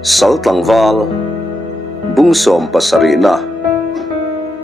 Saltangval, bungsom pasarina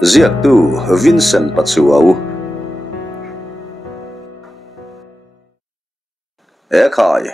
ziak tu vincent pachuau ekhai khai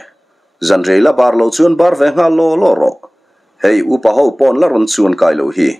zan reila bar lo chuan bar ve nga lo lo ro. Hei upa ho pon la ron chuan kai lo hi.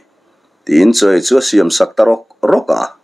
Tin choi chu siam sak tarok roka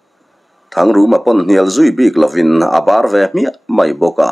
thang ru ma pon nial zui bik lovin a ve mi mai boka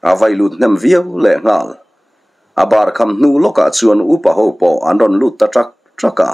a vai lut nem viau le ngal. A bar kham nu loka chuan upa ho po an ron lut ta trak traka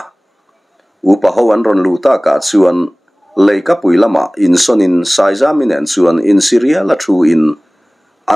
upa ho an ron luta ka chuan leika puilama in sonin saiza minen chuan in syria la thu in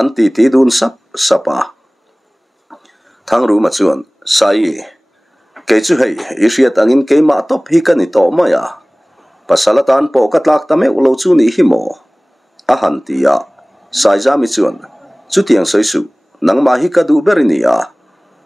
anti ti dun sap sapa thang ru ma chuan sai ke chu hei ishiat angin ke ma top hi kan to maya pasalatan po katlak tame ulo chu ni hi mo a han ti ya sai za mi chuan chu tiang soi su นังมาฮิกาดูเบรินีอย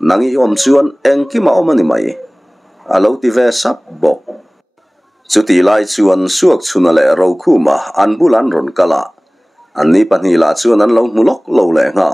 นังอีอมชวนเองกิมาอมันิไม่อาลูติเวสับบกสุดที่ไล่ชวนสวกชุนเล่เราคู่มาอันบุลันรนกละอันนี้ปัญหาชวนนั้นเราหมุลกเราแหลงา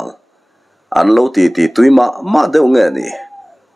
อันเราตีตีตุยมามาเดวเงนี่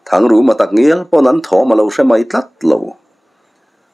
ทั้งรู้มาตักเงี้ยพอนั้นถอมาเราใช่ไหมทัดเรา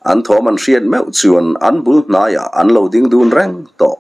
อันทอมันเชียนแมวชวนอันบุลนายอันเราดิ้งดูนแรงต่อ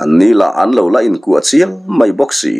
อันนี้ละอันเราละอินกัวเชียงไม่บอกสี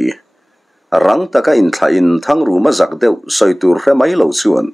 rang taka in thla in thang ru ma zak deuh, soi tur hre mai lo chuan.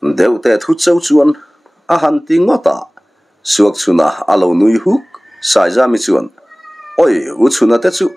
Deuh te thu chau chuan, a han ti ngota suak chuna alo nui huk, sai za mi chuan. Oi, u chuna te chu,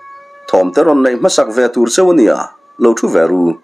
thom te ron nei masak ve tur chawnia lo thu veru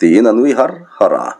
in anui har hara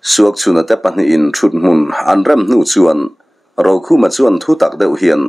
suak chuna te pan in thut mun an rem nu chuan. Ro khu ma chuan thu tak deuh hian.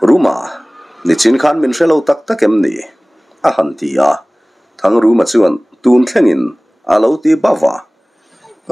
Ruma ni chin khan min hrelo tak takem ni a han ti a à. thang ru ma chuan tun thlengin alo à ti bawa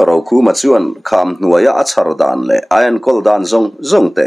ro khu ma chuan kham nuaya a à char dan le ayan kol dan zong zong te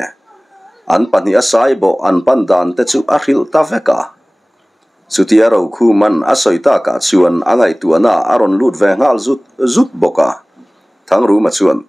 an pani sai bo an pan dan te chu a hril ta veka chutia ro khu man a soita ka chuan angai tuana aron lut ve ngal zut zut boka thang ru ma chuan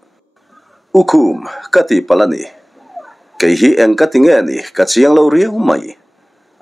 ukhum kati palani kei hi eng kati nge ni. Ka chiang lo riau mai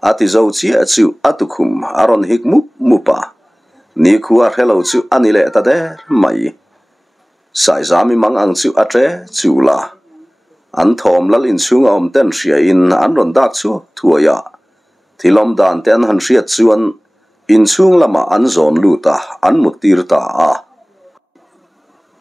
ati zo e chi a chu atukhum aron hik mup mupa. Ni khuwa hello chu anile ta der mai. Sai zami mang ang chu atre chu la. An thom lal in chung om ten ria in, an ron dak chu thuaya thilom dan ten han ria chuan in chung lama an zon luta an mutir ta a.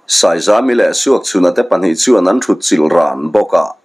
Sai zami le suak chuna te pan hi chuan an thut chil ran boka.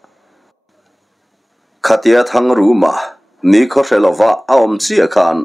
Khatia thang ruma ni kho relova a om chi khan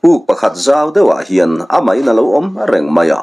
puk pakhat zau dewa hian amai na lo om reng maya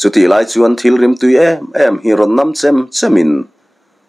chuti lai chuan thil rim tui em em hi ron nam chem chemin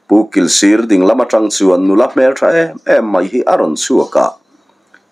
pukil sir ding lama tang chuan nula mer tha em em mai hi aron chuaka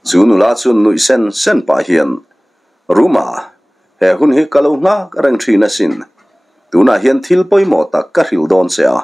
chu nula chuan nui sen sen pa hian ruma he hun hi kalo nga reng thina sin tuna hian thil poimo tak ka hril don che a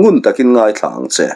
ngun takin ngai thlang che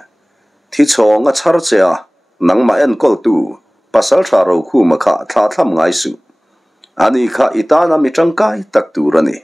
thi chong a char che a นังมาเอ็นกอลตูปัสสาวะราคู่มาขาท่าทำไงสุอันนี้ข้าอิตานามิจังไกาตักตูรนี่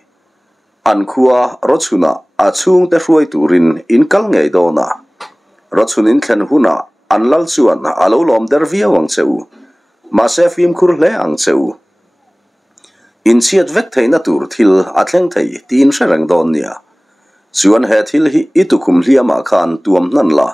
อันขัวรถสุนาอาชุงแต่ช่วยตูรินอินกัลไงโดนะรถสุนินเทนหุนะอันลัลส่วนอาลูลอมเดอร์วิวังเซอูมาเซฟิมคุร์เลอังเซอูอินเสียดเวกเทนตูร์ทิลอัตเลงไทยตีนเชรังดอนเนียส่วนเฮทิลฮิอิตุคุมเลียมาคานตัวมนั่นละ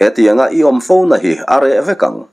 he tianga i om fo na hi are vekang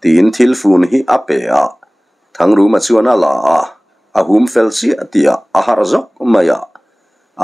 tin thil fun hi ape a. Thang ru ma chuan la, a. A hum fel si atia a har zok maya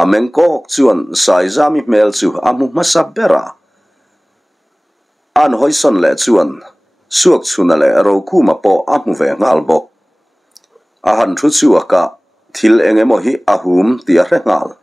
a. Mengkok chuan sai zami mel chu amu masabera an hoison le chuan. Suak chuna le ro kuma po amu ve ngal bok. A han thu chu ka. Thil engemaw hi a hum tia hre ngal.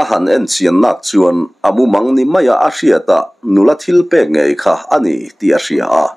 han enzian nak chuan amu mang ni maya asiata nula thil pek ngei kha ani ti asia. A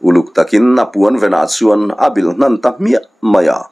uluk takin apuan vena chuan abil hnan ta mi maya.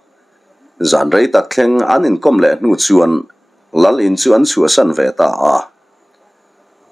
Zan rei ta thleng anin kom le nu chuan lal in chuan chu san ve ta a.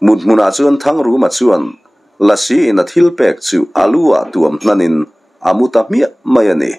Mut muna chuan thang ru ma chuan lasi in a thil pek chu alua tuam nanin amuta ta maya ni.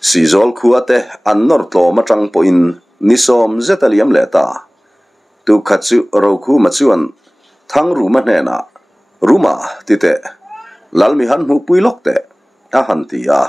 Sizol khuate an nor tlo ma tang po in นิสอมเจตเลียมเลตาตุขัดจุเราคูมัดจวนทั้งรูมันเนนะรูมาติเตลัลมิฮันหูปุยล็อกเตอาหันตียา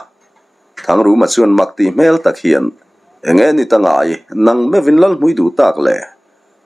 ทั้งรูมัดจวนมักตีเมลตะเคียนเองเอ็นิตังไงนังไม่วินลัลมุยดูตากเลย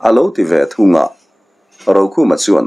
อาโลติเวทหุงาเราคูมัดจวน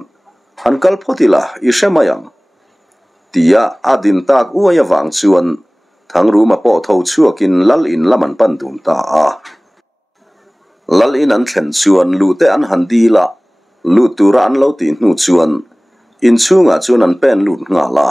ฮันกัลพอติละอิเชมายังตียาอดินตากอวยวังจวนทั้งรูมาปอทาชั่วกินลัลอินละมันปันตุนตาอา lal in an thlen chuan lu te an han di la lu tura an lo ti hnu chuan in chunga chuan an pen lut nga la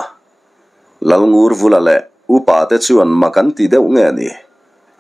lal ngur vula le upa te chuan makan ti deuh nge ni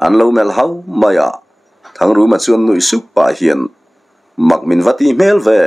an lo mel hau maya thang ru ma chuan nui sup pa hian mak min vati mel ve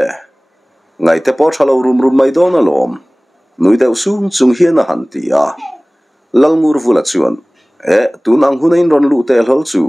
ngai te po thalo rum rum mai don alom nui deuh sung chung hian a han ti a lal ngur vula chuan e tu nang hunain ron lu te hol chu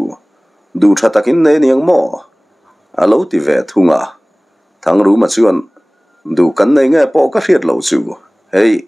du tha takin ne niang mo alo ti ve thunga thang ru ma chuan du kan nei nge po ka hriat lo chu hei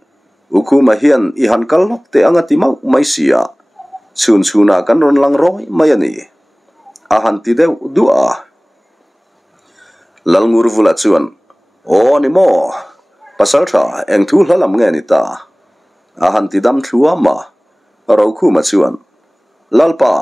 khu ma hian i han kal lok te anga ti mau mai sia chun chuna kan ron lang roi mai ani a han ti deu du a lal ngur vula chuan o ni mo pasal tha eng thu hlalam nge ni ta a han ti dam thua ma ro khu ma chuan lalpa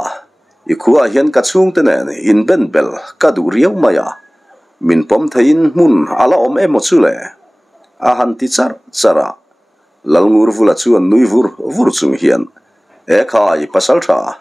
i khuwa hian ka chung te này in ben bel ka du riau maya min pom thein mun ala à om emo chule a à han ti char chara à. lalngur vula chuan nui vur vur chung hian e khai pasal tha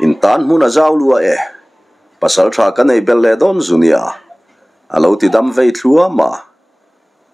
in tan mun a zau lua e pasal tha ka nei bel le don zunia alo ti dam vei thlua ma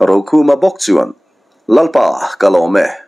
ro khu ma bok chuan lalpa kalome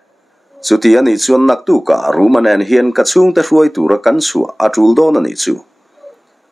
Sutia ni chuan nak tu ka rumanen hian ka chung te hruai tura kan chu a tul dawna ni chu.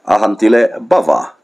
A han ti le bawa.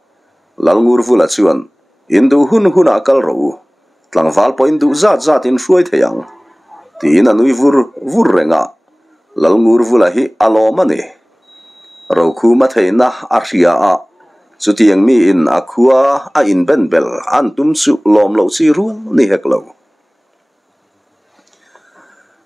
Lalngur vula chuan indu hun huna kal ro. Tlang val po indu zat zat in hruai theyang. Ti na nui vur vur renga. Lalngur vula hi aloma ni. Ro khu ma thei na ria a. Sutiang mi in akua a in ben bel an tum su lom lo si ruang ni hek lo.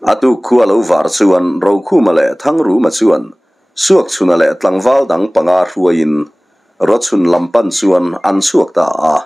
Atu khua lo var chuan ro khu ma le thang ru ma chuan suak chuna le tlangwal dang panga hruain ro chun lampan chuan an suak ta a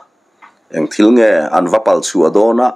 eng thil nge an vapal chua dona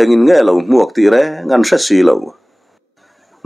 engin nge lo muak ti re ngan hre si lo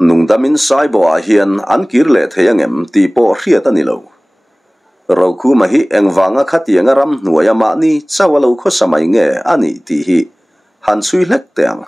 nung damin sai bo a hian an kir le theyang em ti po hriat ani lo ro khu ma hi eng wanga khatianga ram nuaya ma ni chawalo kho samai nge ani ti hi han chui lek teang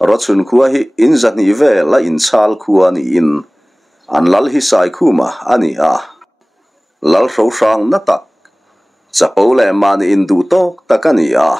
rachun khua hi in zat ni ve la in chal khua ni in. An lal hi sai khu ma ani a. Lal ro sang na tak. Chapo le man in du to takani a.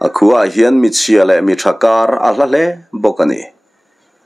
A khuwa hian mi chia le mi thakar a la le bokani.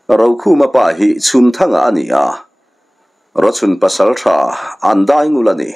Ro khu ma pa hi chum thanga ani a. Rachun pasal tha an dai ngulani.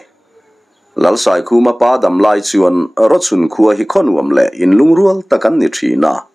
Lal sai khu ma pa dam lai chuan rachun khuwa hi khonwam le in lungrual takan ni thina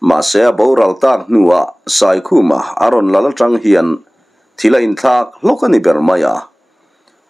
ma se boral tak nuwa sai khu ma aron lala tang hian thila in thak lokani ber maya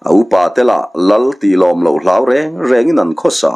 au pa tela lal ti lom lo hlau reng reng nan kho sa.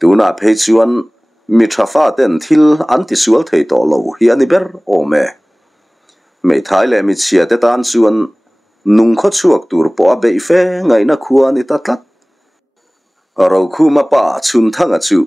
Tuna phe chuan mi thafa ten thil anti sual thei to lo hi ani ber o me. Me thai le mi chia te tan chuan nung kho chuak tur po be fe ngai na khuani ta tlat. Ro khu ma pa chun thanga chu.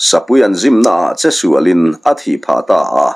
Sapuyan zim na che sualin a thi pha ta a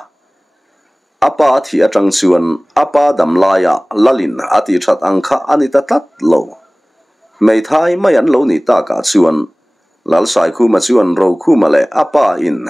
apa thi atang chuan apa dam laya lalin ati that angkha ani ta tat lo mei thai mai an lo ni ta ka chuan lal sai khu ma chuan ro khu ma le apa in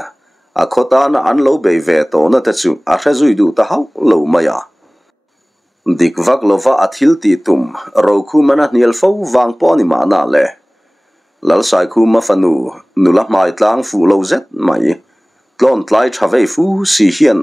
a khota na an lo be ve to na ta chu a hre zui du ta hau lo maya dik vak lova athil ti tum ro khu mana nial fo wang po ni ma na le lal sai khu ma fanu nula mai tlang fu lo zet mai tlon tlai thave fu si hian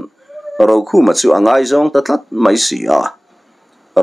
ro khu ma chu angai zong ta tlat mai si a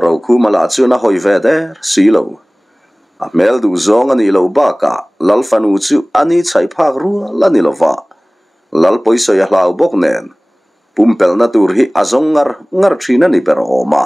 ro khu ma la chu na hoi ve der si lo a mel du zong ani lo ba ka lal fanu chu ani chai phak ru la ni lo wa lal poisa ya hlau bok nen pumpel na tur hi azong ngar ngar thina ni per oma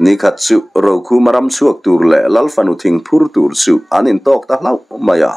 นี่ขัดสุเราคูมารำสวกตูรเล่ลัลฟานุทิงพูรตูรสุอันอินตอกตะเล่ามายา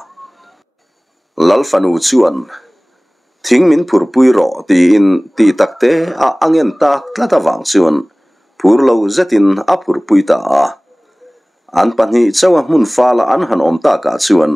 ลัลฟานุชวนทิ้งมินพูรปุยรอตีอินตีตักเตะอาอังเงินตากละตาวังชวนพูรเลาเจตินอาพูรปุยตาอันปันนี้เจ้ามุนฟ้าละอันหันอมตากาชวน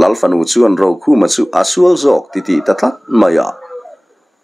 ลัลฟานุชวนเราคูมาสุอาสวลจอกติติตัดลัดมายา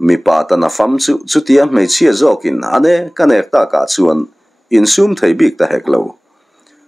มีปาตนาฟัมสุสุติยาไม่เชื่อจอกินอันเนกันเอกตากาชวน in sum thei bik ta hek lo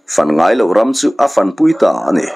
fan ngai lo ram chu a fan pui ta ani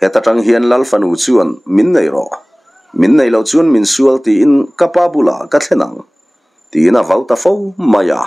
heta tang hian lal fan u chuan min nei ro min nei lo chuan min sual ti in kapa bula ka thlenang ti na vau ta fo maya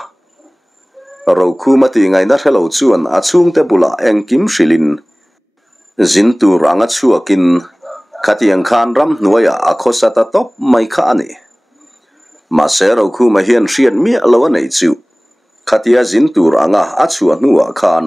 ro khu ma ti ngai na hello chuan a chung te bula eng kim shilin zin tu ranga chuakin khatiang khan ram nuaya a khosata top mai kha ani ma se ro khu ma hian rian mi lo nei chu khatia zin tur anga a chua nuwa khan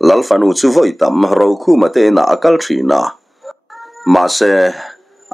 lalfanu chu voi tam ro khu ma te na akal thina ma se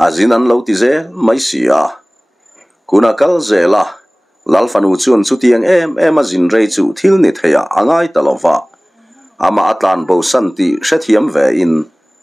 azin an lo ti ze mai sia kuna kal zela lalfanu chuan chu tiang em em a zin rei chu thil ni theya angai talova ama atlan bo santi shethiam ve in.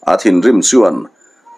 Athin rim chuan.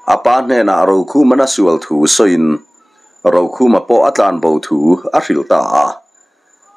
Apa ne na ro khu mana sual thu soin. Ro khu ma po atlan bo thu a hril ta a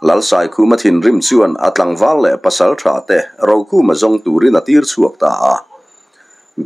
lal sai khu ma thin rim chuan atlang wal le pasal tha te ro khu ma zong turin atir chuak ta a.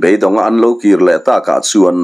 Beidong an lo kir le ta ka chuan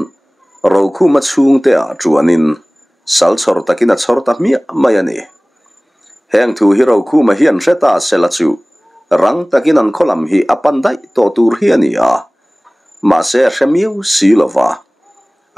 ro khu ma chung te a chuanin sal chor takin a chor ta mi mai ani heng thu hi ro khu ma hian reta sela chu. Rang takin an kholam hi apan dai to tur hi ani a. Ma se remiu silova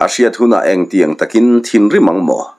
asiat huna eng tiang takin thin rimang mo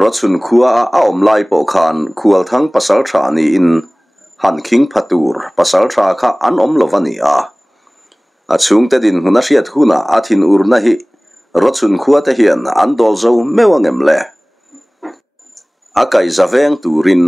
รถชุนขัวอาอมไลโปขานขัวทั้งภาษาชานีอินหันคิงพัตูปัสสาชาข้าอันอมลวันีอาอาชุงเตดินหุนาเชียดหุนาอาทินอุรนะฮิรถชุนขัวเตเฮียนอันดอลจูเม่วังเอ็มเล่อาไกซาเวงตูริน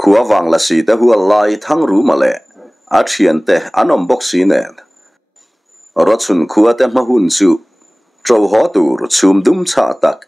ขัววังละสีแต่หัวไลทั้งรู้มาเล่อาเชียนเตอันอมบกสีเนนรถชุนขัวเตมหุนจูโจหอตูร์ชุมดุมชาตัก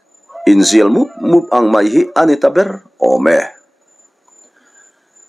Inzil mup mup ang mai hi anita ber, ome.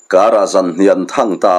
Kara zan hian thang ta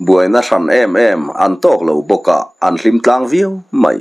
buaina san em em, an tok lo boka, an hlim tlang viu, mai.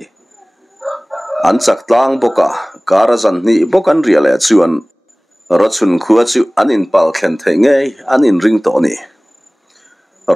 An chak tlang boka kara zan ni bokan riale chuan. Rochun khua chu an in pal thlen thei nge an in ring to ni.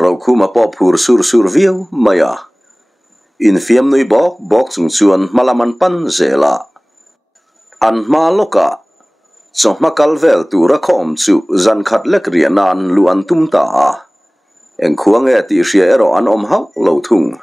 Ro khu ma po phur sur sur viu maya in fiam nui bok bok chung chuan malaman pan zela. an ma loka. So ma kalvel tu ra khom chu zan khat lek ri nan lu an tum ta. Eng khuang e ti ria ero an om hau lo thung.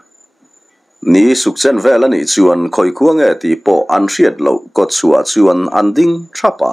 Ni suk chen vel ani chuan khoi khuang e ti po an riat lo ko chua chuan an ding thapa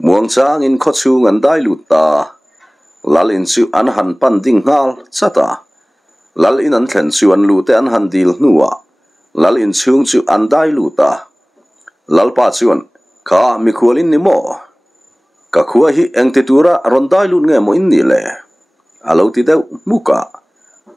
muang chang in kho chu ngan dai lu ta. Lal in chu an han pan ding ngal chata lal in an thlen chuan lu te an han dil nuwa lal in chung chu an dai lu ta. Lalpa chuan kha mi khualin ni mo ka khuwa hi engti tura rondai lut nge mo in ni le alo ti deuh muka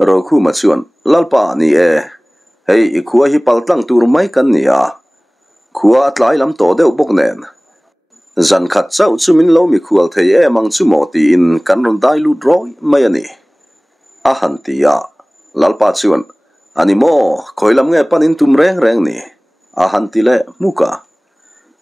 ro khu ma chuan lalpa ni e hei i khuwa hi paltlang tur mai kan ni a khuwa atlai lam to deuh bok nen zan khat chau chumin lo mi khual thei e mang chu mo ti in kan rondai lut roi mai ani a han ti ya lalpa chuan ani mo khoilam nge panin tum reng reng ni a han ti le, muka.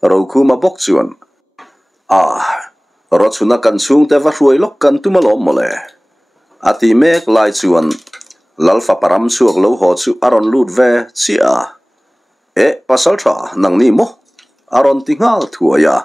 Ro khu ma bok chuan. A ro chuna kan chung te va ruai lok kan tu malom mole. Ati mek lai chuan lalfa param chuak lo ho chu aron lut ve, chi a? E pasal tha, nang ni mo. Aron ti ngal thuaya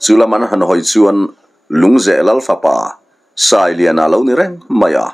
chulaman han hoi chuan lungze lalfa pa. Sai liana alo ni reng maya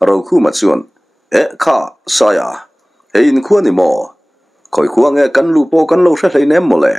ro khu ma chuan. E kha saya e in khu ni mo khoi khu nge cắn lu po kan lo hre mồ nem mole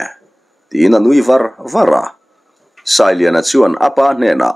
tina nui var, vara. Sai liana chuan apa nà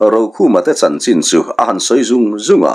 rồi khu mà tết sẵn chan sự chu a dung dung à. zung zunga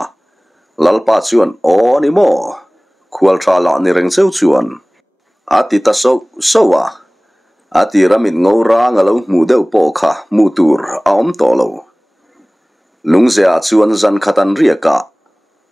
lalpa chuan ô ni mo khual tha la ni reng cheu chuan ati ta so so wa ati ramin ngau ra nga lo mu deuh po kha mu tur a om to lo lungzea à chuan zan khatan riaka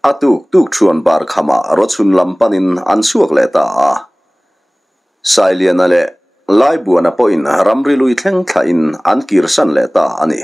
atuk tuk chuan bar khama ro chun lampanin an suak le ta à sai liana le, lai buana po in ramri lui thleng thla in an kir san le ta ani.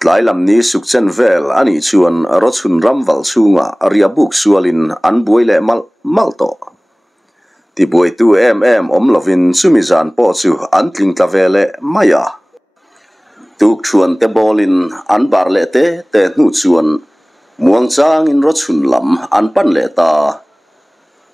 Tlai lam ni suk chen vel ani chuan ro chun ramwal chunga ria buk sualin an buai le mal mal to. Ti buai tu em em om lovin sumizan po chu an tling tla vele maya. Tuk chuan te bolin an bar le te te nu chuan muang chang in ro chun lam an pan le ta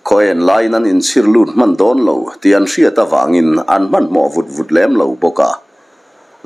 khoen lai nan in chir lut man don lo. Tian sia ta wangin an man mo vut vut lem lo boka.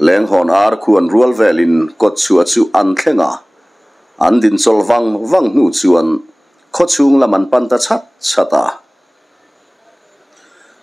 Leng hon ar khuan rual velin kot chu chu an thlenga an din chol wang wang nu chuan. Kho chung laman pan ta chat chata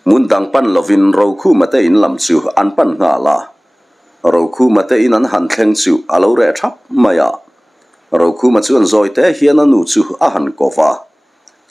mun dang pan lovin ro khu mate in lam chu an pan nga la. Ro khu mate in an han thleng chu alo re thap maya. Ro khu ma chuan zoi te hian anu chu a han ko va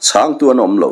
chang tuan om lo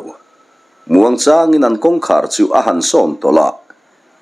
muang chang in an kong khar chu a han som to la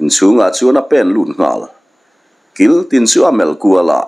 in chunga chuan a pen lun ngal kil tin chu amel kuala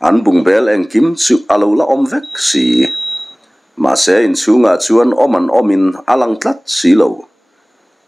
an bung bel eng kim chu alo la om vek si ma se in chunga chuan om in alang tlat si lo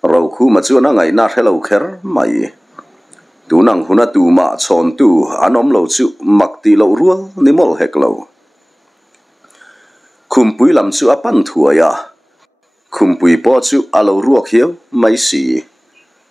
ro khu ma chuan a ngai na hello kher mai tu nang huna tu ma chon tu an om lo chu mak ti lo rual ni mol hek lo cung bụi làm lam chu apan thua ya. Khum pui po chu alo ruak hiếu mai si.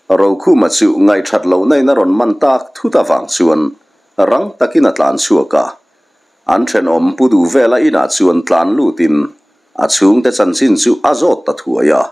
Ro khu mà chú ngay chặt lâu nay nó ron mặn tak thu ta wang chuan. Rang takin cả anh trên then om pu du vela ina chuan tlan lutin a chung te chan sin chu azot ta thua ya.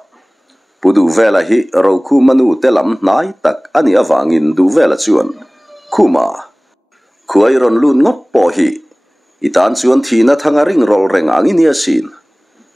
Pu du vela hi ro khu manu te lam nai đủ về là du vela mà. Khu khuai ron luôn ngop bỏ hi. Itan chuan thina thanga ring rol reng angin ya sin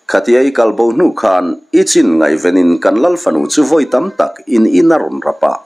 khatiai kalbo nu khan ichin ngai venin kanlal fanu chu voi tam tak in inaron rapa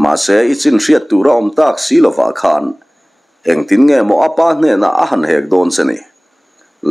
ma se ichin riat tura om tak silova khan eng tin nge mo apa ne na ahan hek don seni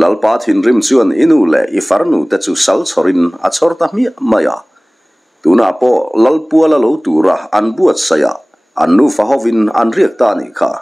lalpa thin rim chuan inu le i farnu te chu sal chorin a chor ta mi maya tuna po lalpua la lo tura an buat saya an nu fa hovin an riak ta ni kha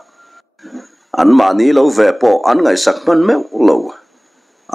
อันมานี้เราเวปออันไงสักมันเมื่อเรา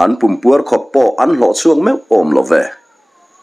อันปุ่มปัวขบปออันหลอดช่วงเมื่ออมเราเว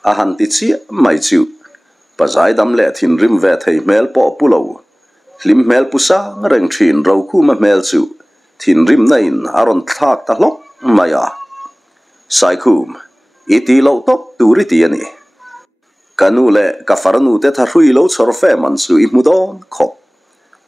อาหันติดเสียไม่จิวปัจจัยดำเละทินริมเวทให้เมลปอปุเราลิมเมลปุซางเร่งชินเราคู่มาเมลจิวทินริมในอารอนทากตะลกไม่อะไซคูมอีตีเราตบตูริตีนี่กันนูเละกาฟารนูเตทารุยเราชอร์เฟมันสูอิมุดอนขบ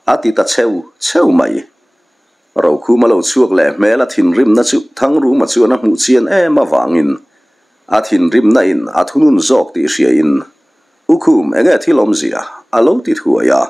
อาทิตย์เชวเชวไม่ เราคู่มาเราช่วกแหละแม้ละทิ่นริมนะชุทั้งรู้มาช่วนนะหมู่เชียนเอมาวางอินอาทิ่นริมนั่ะอินอาทุนุนจอกตีเสียอินอุคุมเองที่ล้มเสียอาเลติดหัวยา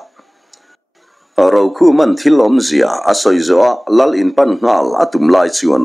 เราคู่มันที่ล้มเสียอาศัยจวะลัลอินปันงาลอาตุมลายชวน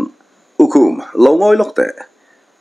อุคุมเราง่อยล็อกเต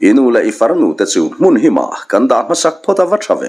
อินูเลอิฟาร์นูเตจูมุนหิมากันดามาสักพอตาวัชเว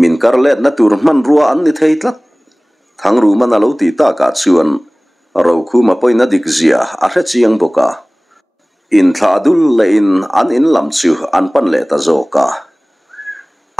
มินการเล่นนัตุรมันรัวอันนิเทิดละทั้งรู้มันอาเลติตากาชวน ro khu nà poina dik à a hre chiang boka. In thla dul le in, an in lam chu, an pan le ta zo ka.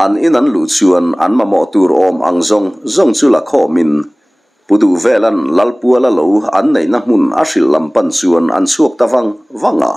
An in an lu chuan, an ma mo tur om ang zong zong chu la kho min. Pudu velan lalpua la lo, an nei na mun a hril lam pan chuan, an chuak ta wang wanga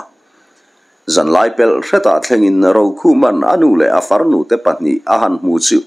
zan lai pel hreta thlengin ro khu man, anu le a farnu te pahni a han mu chu.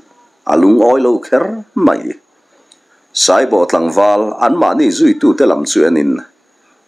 Alung oi lo kher mai. Sai bo tlangwal an ma ni zui tu te lam chu anin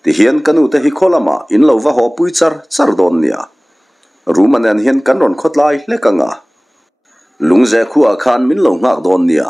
ti hian kanu te hi kholama in lo wa ho pui char char don nia ruman an hian kan ron khotlai lekanga lungze khu a khan min lo ngak don nia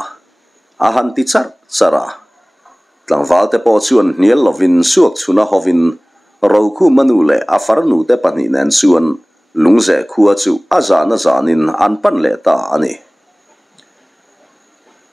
a han ti char chara tlangwal te po chuan nial lovin suak chuna hovin ro khu manu le a farnu te pani nen chuan lungze khua chu a zana zanin an pan le ta ani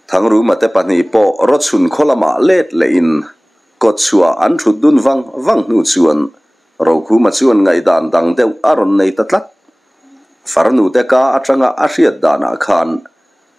ทั้งรู้มาแต่ปนีปอรถชุนโคลมาเล็ดเลอินก็ชัวอันชุดดุนวังวังนู่ชวนเราคู่มาชวนไงดานดังเดวอารมณ์ในตัดลัดฝารนูเตกาอาจงะอาศัยดดานาคาน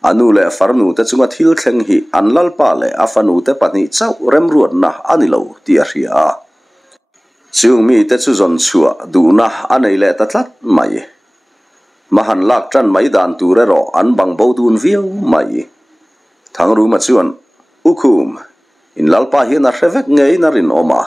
อันนูเลฟารนูเตจุงาทิลเซงฮีอันลัลปาเลอฟานู่แต่ปนีเจ้าเริ่มรวดนะอันเโลที่อาเชียซึ่งมีแต่จุจนชัวดูนะอันไอเลตัดลัดไม่มหันลักจันไม่ดานตูเรรออันบังบ่ดูนวิวไม่ ทางรู้มาส่วนอุคุมอินลลปาเฮนาเชฟวกเงยนารินอมา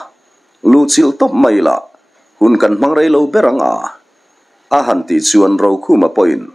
ลูซิลตบไม่ละหุ่นกันมังไรเลวเบรังอาอาหันติส่วนเราคู่มาปอยน์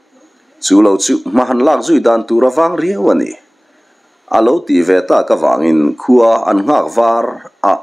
ชูเราชูมาหันลักจุยดันตูระฟังเรียวันนี้อาลูตีเวตากะวังอินขัวอันหากวาร์อะ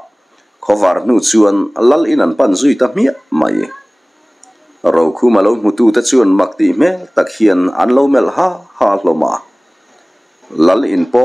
ขวารนูส่วนลัลอินันปันจุยตะเมียไม่เราคู่มาลงมุตูตะชวนมักตีเมตะเคียนอันเลวเมลฮาฮาลมา ลัลอินโป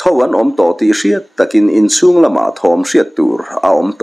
ทวันอมโตตีเสียตะกินอินซุงละมาทอมเสียตูรอาอมโต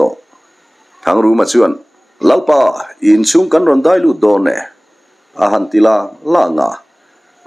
ทังรู้มาชวนลัลปาอินซุงกันรอนได้ลุดโดนเนอาหันติลาลางา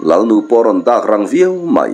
ลัลนูปอรอนดากรังเวียวไม่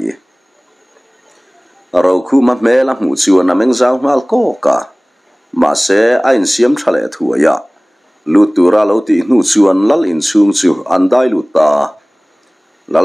เราคู่มาเมลังหูชวนนำเองสาวมาลโกกามาเสอินเสียมทะเลถัวยาลูดตูราเราตีนูชวนลัลอินซุงจูอันได้ลุดตา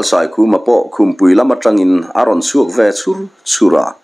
sai khu ma po khum pui lama tangin aron suak ve chur, chura.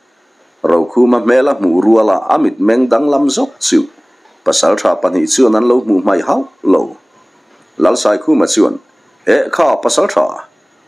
Ro khu ma mela mu ruala amit meng dang lam zok chu pasal tha pani chuan an lo mu mai hau lo. Lal sai khu ma chuan e kha pasal tha.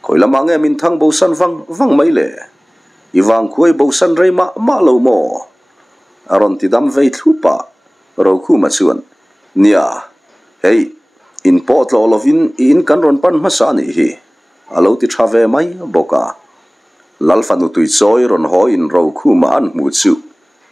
Khoi lama nge min thang bo san vang vang mai le. Iwang khuai bo san rei ma ma lo mo. Aron ti dam vei thupa ro khu ma chuan nia. Hey in pot lo lovin, in kan ron pan ma sa ni hi. Alo ti thave mai boka lal fanu tui choi ron ho in ro khu ma an mu chu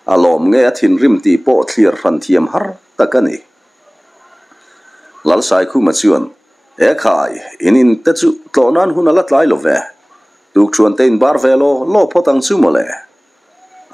alom nge thin rim ti po thlir ran thiam har takani lal sai khu ma chuan e khai inin te chu tlonan hun ala tlai lo ve tuk chuan tein bar velo lo photang chu mole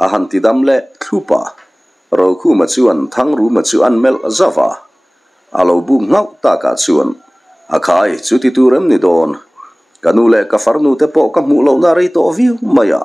a han ti dam le thupa ro khu ma chuan thang ru ma chu an mel zawa alo bu ngau ta ka chuan a khai chu ti tu rem ni don kanu le ka farnu te po ka mu lo na rei to viu maya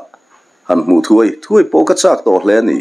han mu thuai thuai po ka chak to hle ni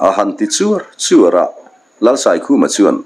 a han ti chuar chuara lal sai khu ma chuan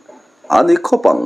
ani khopang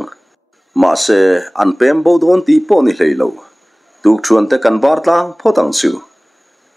ma se an pem bo don ti po ni hlei lo tuk chuan te kan bar tlang photang chu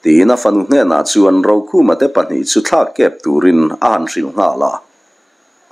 ti na fanu hne na chuan ro khu ma te pani chu thla kep turin an hril nga la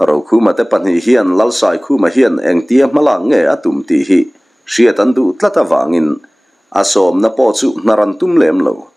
ro khu ma te pani hian lal sai khu ma hian eng tia mala nge atum ti hi hriat an du asom wangin a na po chu naran tum lem lo.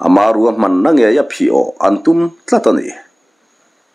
Amaru man na nge antum tlatani o an tum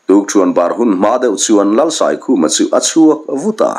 tuk chuan bar hun ma deuh chuan lal sai chu a chuak vuta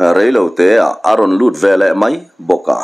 reilo te a aron lut vele mai boka.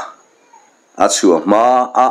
A chuak ma a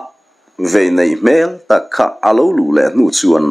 ve nei mel ta kha alo lu le nu chuan.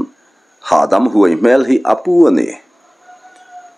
Hadam huai mel hi apu ani.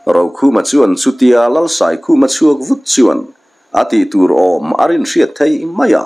Ro khu ma chuan chutia lal sai khu ma chuak vut chuan. Ati tur om arin hriat thei maya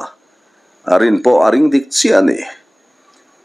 arin po aring dik chiani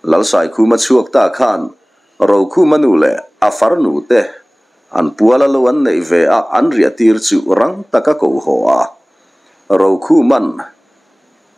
lal sai khu ma chuak ta khan ro khu manu le a far nu te an puala lo an nei ve a an ria tir chu rang taka ko ho a ro khu man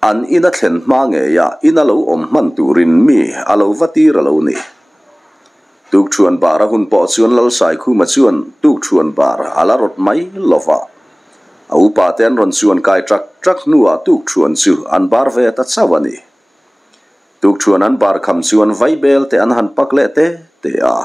an ina thlen ma nge ya ina lo om man turin mi alo vatir lo ni tuk chuan bara hun po chuan lal sai khu ma chuan tuk chuan bar ala rot mai lova au pa ten ron chuan kai trak trak nuwa tuk chuan chu an bar ve ta chawani tuk chuan an bar kham chuan vai bel te an han pak le te te a.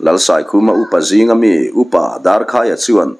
Lal sai khuma upa zinga mi upa dar khaya chuan.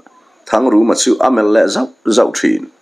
Thang ru ma chu amel le zau zau thin.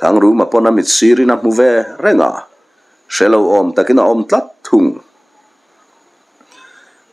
Thang ru ma pona mit siri na mu ve, renga. Shelo om takina om tlat thung.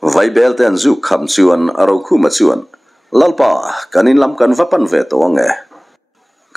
Vai bel ten zu kham chuan aro khuma chuan. Lalpa, kanin lam kan vapan ve to nge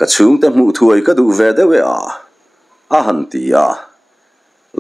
ka chung te mu thuai ka du ve de we a a han ti a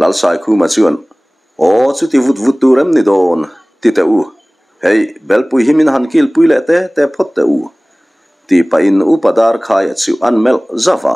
lal sai khu ma chuan o chu ti vut vut tu rem ni don ti te u. Hei bel pui himin han kil pui le te te phot te u. Ti pa in u upadar khai à chu an mel zawa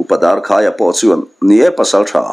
upadar khai à po chuan ni e pasal tha.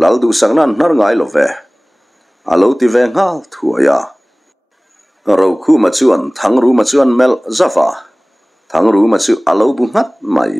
Lal du sangnan nar ngai lo ve. À, Alo ti ve ngal thuaya ro khu ma chuan thang ru ma chuan mel zawa thang ru ma chu alo bu ngat mai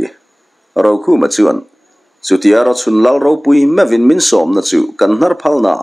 ro khu ma chuan chu tiara chun lal ro pui vinh min som na chu kan nar phal na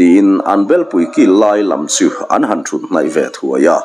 tin an bel pui ki lai lam chu an han thun nai ve thua ya.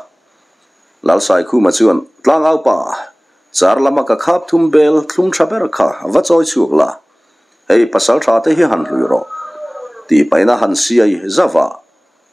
Lal sai khu ma chuan tlang au pa. Char lama ka khap thum bel thlung thaber kha va choi chuak la. Hei pasal tha te hi han lui ro. Ti paina han si ai zawa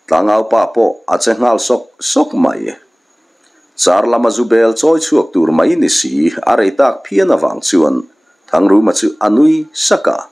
tlang au pa po à a che ngal sok sok mai char lama zu bel choi chuak tur mai ni si are tak phian awang chuan thang ru ma chu anui saka.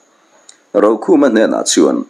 Ro khu ma ne na chuan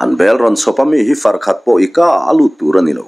an bel ron sopami hi farkhat po ika alu turani lo.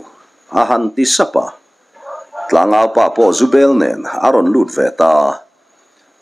A han ti sapa. Tlanga pa po zubel nen aron lut veta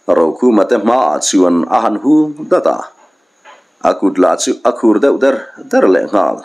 ro khu mate ma chuan a han hu data akud la chu akur deuh der der le ngal.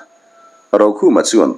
Ro khu ma chuan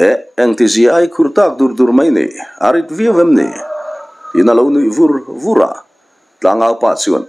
e eng ti zi ai kur dur dur mai ni arit viovem ni ina lo nu vur vura tlanga pa chuan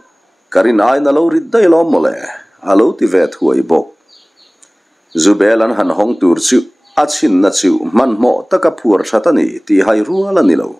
karin ai na lo rit dai lo mole alo ti vet huai bok. Zubelan han hong tur chu achin na chu man mo taka phur thatani ti hai ruala ni lo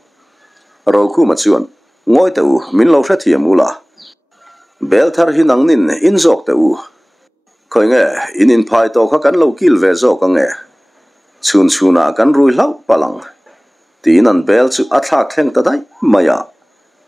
ro khu ma chuan ngoi te u min lo hre thiam ula. Bel thar hi nang nin, in jok te u khoi nge in in phai to kha kan lo kil ve zo ka nge chun chuna kan rui lau palang tin an bel chu a thak thleng ta dai maya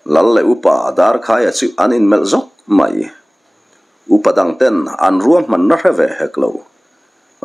lal le upa dar khaya chu anin mel zok mai upa dang ten an ruam man na reve heklo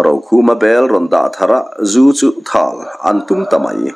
ro khuma bel ron da thara zu chu thal an tum tamai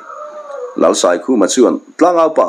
lal sai khuma chuan tlang pa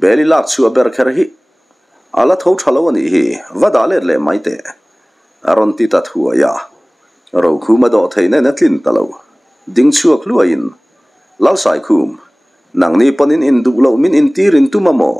beli lak chu ber kher hi ala tho thalo ani hi wada le le mai te aron ti ta thua ya ro khuma do theine na tlin talo ding chuak luain lal sai khum nang ni ponin in du lo min in tirin tumamo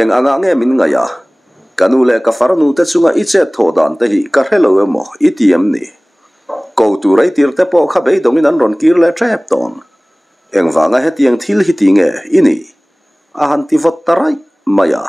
eng anga nge min nga ya kanu le ka farnu te chunga i che tho dan te hi ka helo emo itiam ni ko tu rai tir te po kha bei dongin an ron kir le trap ton eng wanga he tiang thil hi tinge ini a han ti vot tarai maya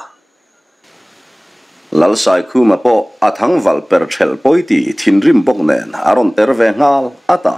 lal sai khu ma po a thang val per thel poi ti thin rim bok nen aron ter ve ngal ata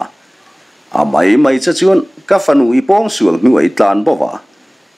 a mai mai cha chuan ka fanu i pong sual nu ai tlan bo wa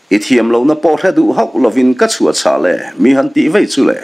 i thiam lo na po hre du hok lovin ka chua cha le mi han ti vei chu le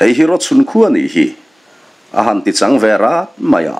hei hi ro chun khu ani hi a han ti chang ve ra maya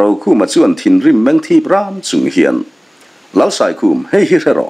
ro khu ma chuan thin rim meng thi pram chung hian lal sai khum hei hi ro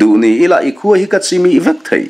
du ni ila i khu hi ka chimi vek thei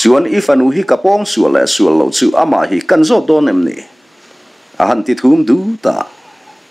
chuan i fanu hi ka pong sual le sual lo chu ama hi kan zo don em ni a han ti thum du ta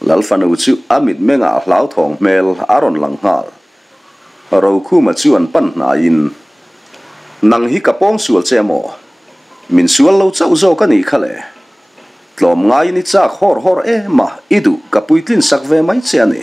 lal fanu chu amit menga hlau thong mel aron lang ngal ro khu ma chuan pan na in nang hi ka pong sual che mo min sual lo chau zo ka ni khale tlom ngai ni cha hor hor e ma idu ka puitlin sak ve mai che ani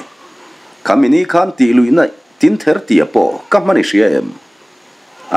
kamini khan ti lui na tin ther ti po ka mani sia em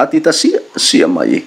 ati ta sia sia mai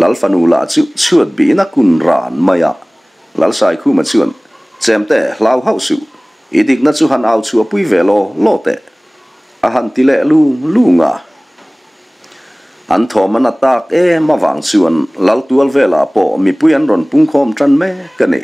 lal fanu la chu chuat bi na kun ran maya lal sai khu ma chuan chem te lau hau su idik na chu han au chu pui ve lo lo te a han ti le lu lu nga an mà man atak e ma wang chuan lal tual vela po mi pui an ron pung khom tran me ka ni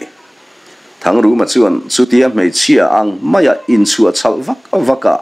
thang ru ma chuan chu tia mei chia ang maya in chu chal vak vaka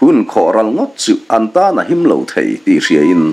hun kho ral ngot chu an ta na him lo thei ti ria in.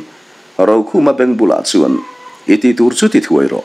Ro khu ma beng bula chuan iti tur chu ti thuai ro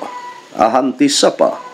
a han ti sapa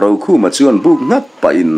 เราคู่มาชวนบุกงัดไปอิน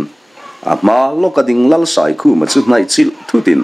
อามาลกดิ่งลลสายคู่มาชุดในจิลทุดิน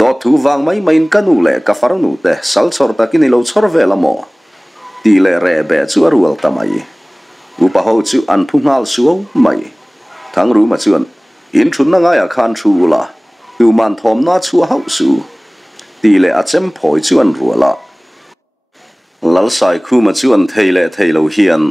ดอทูวางไม่ไม่กันูเล่กาฟารนูเตสัลสอร์ตกินเราสอร์เวลโมตีเลเรเบชัวรัลตามายอุปหาชัวอันพุงาลชัวไม่ทั้งรู้มาชวนอินชุนนังไอคันชูละดูมันทอมนาชัวเฮาสูตีเลอาเจมพอยชวนรัวละลลสายคู่มาชวนเทเลเทโลเฮียน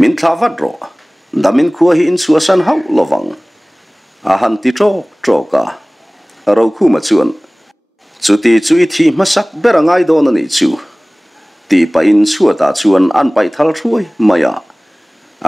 มินทาวัดรอ damin khua hi in chu san hau lovang a han ti tro tro ka. Ro khu ma chuan. Chu ti chu i thi ma sak bera ngai don ani chu. Ti pa in chu ta chuan an pai thal thui maya.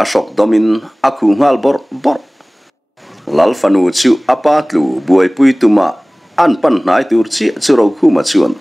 A shok domin a khu ngal bor bor. Lal fanu chu apa tlu buai pui tuma. An pan nai tur chi chu ro khu ma chuan.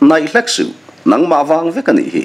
Nai hlek su. Nang ma wang ve kani hi.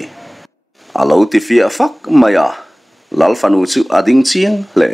Alo ti fi fak maya. Lal fanu chu ading chiang le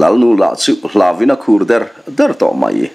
lal nu la chu hlavina khur der der to mai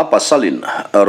apa salin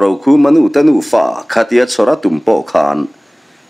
ro khu manu tanu fa khatia chora tumpo khan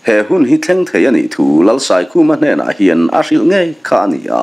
he hun hi thleng thei ani thu lal sai khu ma hne na hian a hril ngei kha ni a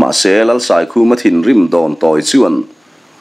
ma se lal sai khu ma thin rim don toy chuan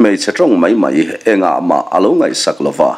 mei chetong mai mai enga ma alo ngai saklova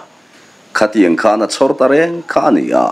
khatiang khana chor tareng kha ni a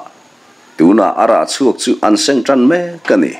ตูน่าอาราชวกจูอันเซงจันเมกันนี่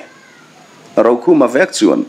เราคู่มาแวกจวน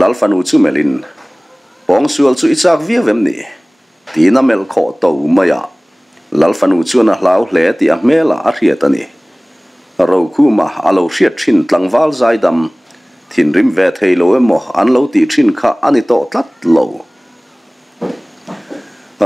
ลัลฟันูจูเมลินปองสวลจูอิจากเวิเวมนี่ตีน่าเมลขอตัวมายาลัลฟันูจูน่าลาวเลตีอเมลาอาเรียตันนี่เราคู่มาอาโลเชียชินตังวาลไซดัมทินริมเวทเฮโลเอโมอันโลตีชินคาอันิโตตัดโล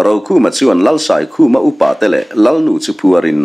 เราคู่มาชวนลัลสายคู่มาอุปาเตเลลัลนูจูพัวริน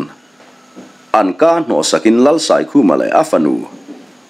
อันก้าหนอสกินลลสายคู่มาเลยอาฟนู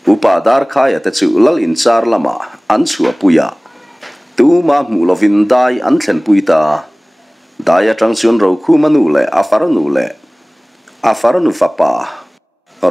อุปาดาร์ขายแต่จูลลอินซาร์ลมาอันสัวปุยะตูมาหมูลวินได้อันเซนปุยตาได้จังส่วนเราคู่มานูเลยอาฟารนูเลยอาฟารนูฟ้าป่า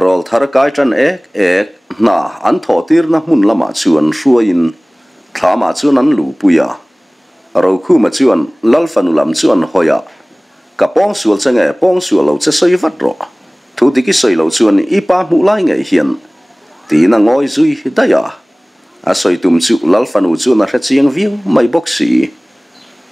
รอลทาร์กายจันเอกเอกน่าอันทอตีร์นะมุนละมาชวนชัวอินถามาชวนนั้นลูปุยะเราคู่มาชวนลลฟานุลำชวนหอยะกะป้องส่วนเซงเอป้องส่วลเราจะใส่วัดรอ thu thì cái sợi lẩu chuồn i ba mũ lai hiền. Tí là ngồi duy zui à à sợi tùm chịu lal fanu chuồn là hết chiang viu mai bốc xì.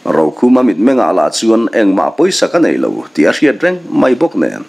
Rồi khu ma mit là chuồn anh mà bơi poisa cái này lo tí à hiền reng mai bốc nen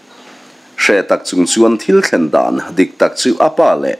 sẽ tak chung chuan thil thlen dan dik à chu apa le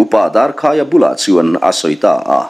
upadar khaya bula chuan, a à à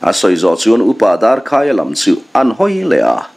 a. Soi zo chuan upadar khaya làm chịu an hoi lệ à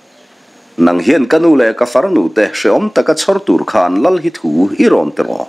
nang hian kanu le ka farnu te ta taka chhor tur khan lal hi thu i ron te ro.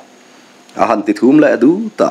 A han ti thum le du ta.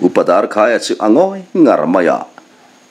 Upadar khaya chu angoi ngar maya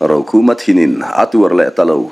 ro khu ma thinin atur le talo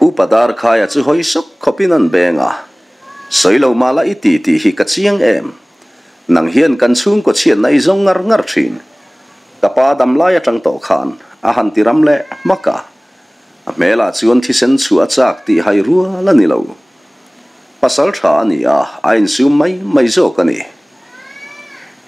upadar khaya chu hoi sok khopinan benga soilo mala iti ti hi ka chiang em. Nang hian kan chung ko chian nai zong ngar ngar thin. Ka dam lai atang to khan. A han ti ram le maka. A mela chuan thi sen chu a chak ti hai rua la ni lo pasal tha ni a ain su mai mai zo ka ni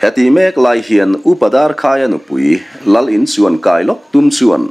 heti mek lai hian upadar khaya nu pui lal in chuan kai lok tum chuan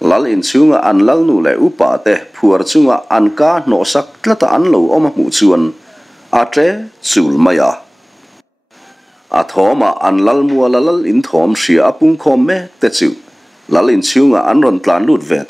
lal in chunga an lal nu le upa te phuar chunga an ka no sak tlata an lo oma mu chuan a tre chul maya a thoma an lal mua la lal in thom shia apung khom me te chu lal in chunga an ron tlan lut ve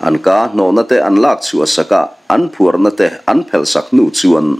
thu ya an ka no na te an lak chu saka an phur na te an phel sak nu chuan.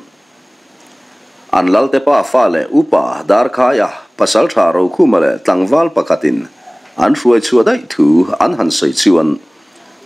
An lal te pa fa le upa dar khaya pasal tha ro khu male tlangwal pakatin. An ruai chu dai thu, an han sei chuan.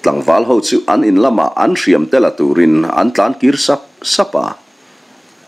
Tlangwal ho chu an in lama, an riam te la turin an tlan kir sap, sapa.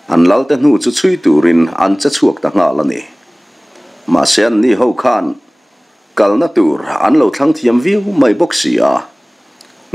An lal te nu chu chui turin an cha chuak ta nga la ni. Ma sen ni ho khan. Kalna tur, an lo thlang thiam viu, mai boxia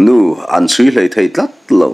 nu, an suy lei thei tlat lo.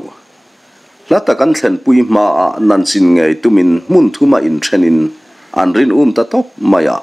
La ta kan thlen pui ma a ah nan chin ngei tumin mun thuma in thenin. An rin um ta top maya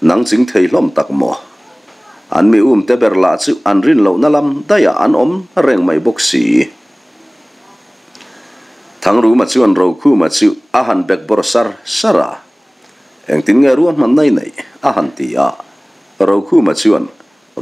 nang ching thei hlom tak mo. An mi um te ber la chu an rin lo na lam daya an om reng mai bok si. Thang ru ma chu an ro khu ma chu a han bek bor sar sara. Eng tin nge ruam man nei nei a han ti a ro khu ma chu an.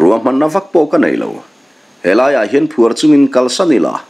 Ruam man na vak po ka nei lo helaya hian phuar chungin kalsanila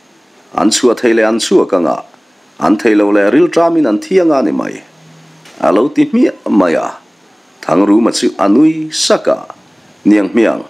an chua theile an chua kanga. An theilo le ril tramin an thianga ni mai. Alo ti mi maya thang ru ma chu anui saka. Niang miang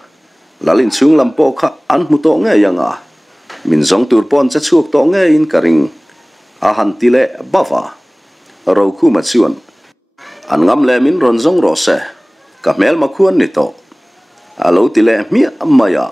lalin chung lam po kha an mu to nge yanga min zong tur pon cha chuak to nge in karing a han ti le bawa ro khu ma chuan. An ngam le min ron zong ro se. Ka mel ma khuan ni to. Alo ti le mi maya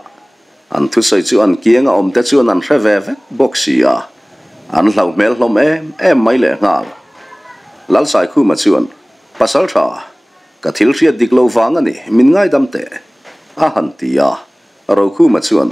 an thu sai chu an kianga om te chu à. an hre ve ve boxia an lau mel hlom em em mai le ngal lal sai khu ma chuan pasal tha ka thil lâu dik lo wang ani min ngai dam te a à, han tia à. ro khu ma chuan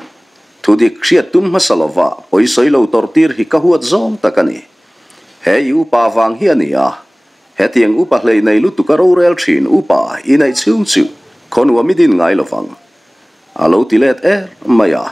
thu dik riat tum ma salova oi soi lo tor tir hi ka huat zong takani he yu pa wang hi ani a he tiang upa hlei nei lu tu ka ro rel thin upa inai chung chu khonwa midin ngai lo wang อาลูติเลตเอ๋มายา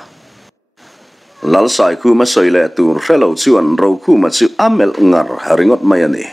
ลัลสายคู่มาสส่เลตูเรลชวนเราคู่มาชื่ออเมลงาร์ฮริงดไม่เนี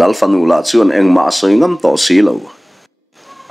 ลัลฟานูลาชวนเองมาสส่งำต่อสีเลา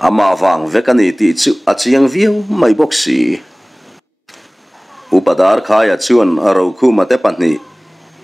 อามาวังเวกันนี่ที่ชื่ออาจยังวิวไม่บอกสีอุปดาร์ขายชวนเราคู่มาเตปันนี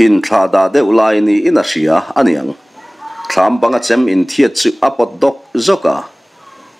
อินทราดาเดวไลนีอินาเสียอันยังทรัมบังอาเซมอินเทียชื่ออปดดกจกา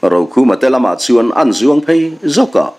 rồi khu ma mà lama chuan dương phê dốc cả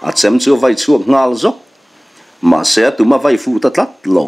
à, à xem chưa vay chuak ngal dốc. Mà sẽ tụi mà vay phụ ta tlat lo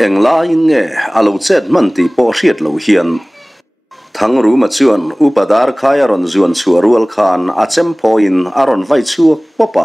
anh la in nge à thì bỏ man ti hiền, thằng lo mà thang u ma chuan upadar khaya ron zuan chu rual khan à xem à po in aron vai chuak popa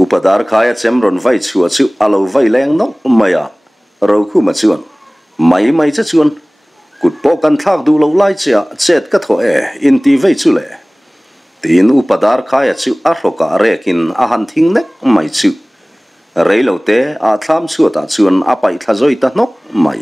upadar khaya chem ron vai chu chu alo vai leng mày à, rồi khu mà chuan mày mày chết chuan kut po kan thak du lâu lai chia, chết ka tho e in ti ve chu le tin upadar khaya chu a roka rekin a han thing nek mai chu rei lo te a thlam chu ta chuan a bài thla zoi ta nok mai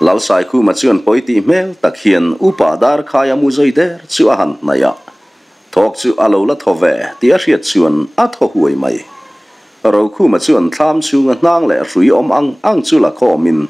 lal sai khu mà chuan poi ti mel tak hian upadar khaya à mu zoi der chu a han na ya thok chu a lo la tho ve ti a riat chuan a tho huai mai ro khu mà chuan tham chu ngân nang le rui om ang ang chu là khó mình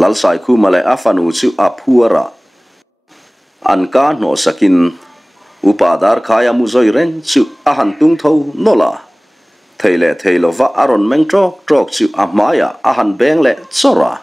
lal sai khu male afanu chu aphuara an ka no sakin, upadar khaya mu zoi ren chu ahan tung tho nola. Thei le lo va aron meng tro trok chu amaya ahan beng le chora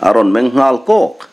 aron meng ngal kok.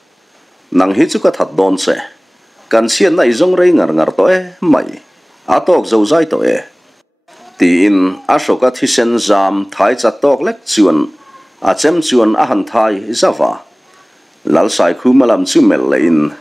Nang hi chu ka that don se. Kan sian nai zong rei ngar ngar to e mai. Atok zo zai to e. Ti in ashoka thisen zam thai cha tok lek chuan. a chem chuan a han thai zawa lal sai khu malam chu mel lein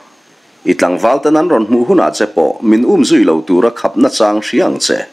itlang valten an ron mu huna che po. Min um zui lo tu khap na chang hriang che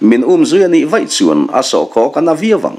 min um zui ani vai chuan a so kho kana viawang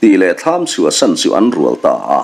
ti le tham chu a san chu an rual ta a.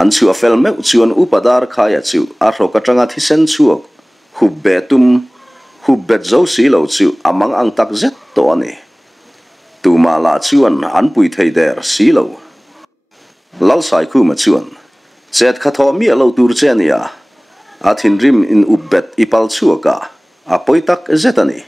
An chu a fel me chuan upadar khaya chu a ro ka tanga thi sen chuak hubbe tum. Hubbe zo si lo chu amang ang tak zet to ani. Tu ma la chuan an pui thei der si lo lal sai khu ma chuan chet kha tho mi lo tur chen nha, a à. à thin rim in ubet ipal chuaka a poi à tak zetani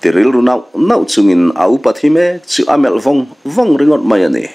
tiril ru nau nau chungin a upathime chu amel vong vong ringot mai ani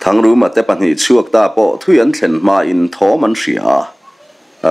thang mà ma te pani chuak ta po thui an thlen ma in tho man ria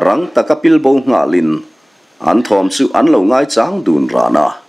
rang takapil bo nga lin an thom chu an lo ngai chang dun rana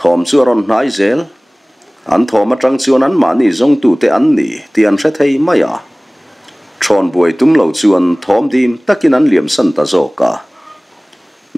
thom chu ron nai zel. An thoma tang chuan an mani zong tu te an ni ti an hre thei maya a thon buai tum lo chuan thom dim takin an liam san ta zo ka.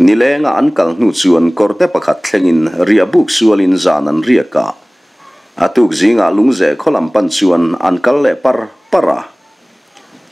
Ni lenga an kal hnu chuan korte pakhat thlengin ria buk sualin zan an ria ka. Atuk zinga lungze kholam pan chuan an kal le par para.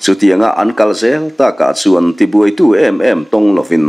Chutianga an kal zel ta ka chuan ti buai tu em em tong lovin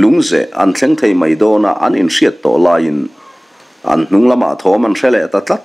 lungze an thleng thei mai dona an in hriat to lain an hnung lama thom an hrele ta tlat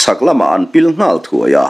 chak lama an pil ngal thuaya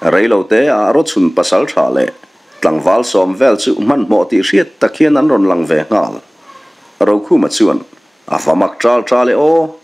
reilo te a ro chun pasal tha le. Tlangwal som vel chu man mo ti hriat takhian an ron lang ve ngal. Ro khu ma chuan. A famak tral trale o.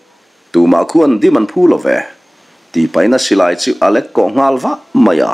Tu ma khuan di man phu lo ve. Ti paina silai chu alek ko ngal wa maya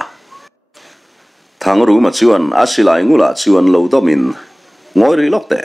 thang ru ma chuan a silai ngula chuan lo domin. Ngoi ri lok te.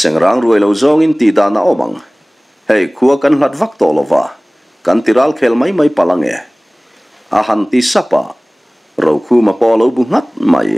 Sengrang ruai lo zong in ti da na omang hei khua kan hlat vak to lova kan tiral khel mai mai palange a han ti sapa ro khu ma po lo bu ngat mai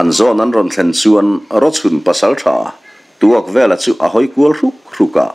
an zon an ron thlen chuan ro chun pasal tha tuak vela chu a hoi kual ruk ruka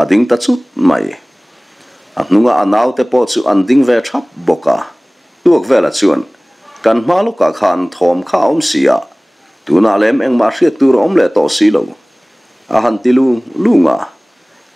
a ding ta chut mai a hnunga anaw te po chu an ding ve thap boka tuak vela chuan kan hmalu ka khan thom kha om sia tuna lem eng ma hriat tur om le to si lo a han ti lu lunga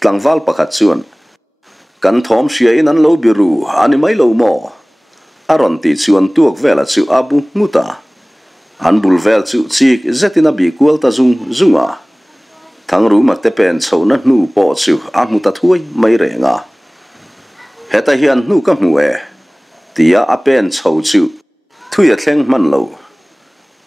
tlangwal pakhat chuan. Kan thom hria in an lo biru, ani mai lo mo aron ti chuan tuak vela chu abu nguta. An bul vel chu chik zetina bi kual ta zung zunga. Thang ru ma te pen chho na nu po chu a mu ta thui mai re nga heta hian nu ka mu e. Tia a pen chho chu. Thui thleng man lo.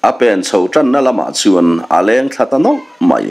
A pen chho tran na lama chuan a leng thata no mai.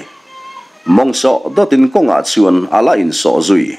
mong so dot in konga chuan ala in so zui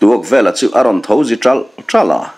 tuok vela chu aron thozi tral trala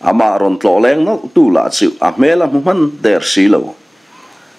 ama ron tlo leng no tu la chu a mela mu man der silo.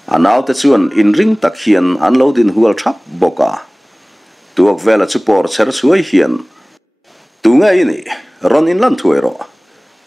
Anaw te chuan in ring tak hian an lo din hual thap boka. Tuok vela chu por cher chuai hian tu nga ini ron in lan thuero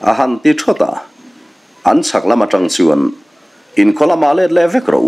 a han ti thota an chak lama tang chuan in kolama le le vek ro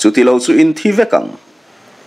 chu ti lo chu in thi vekang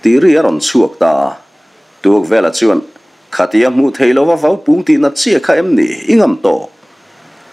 ti ri aron chuak ta tuak vela chuan khatia mu theilo wa vau pung ti na chia kha em ni, ingam to.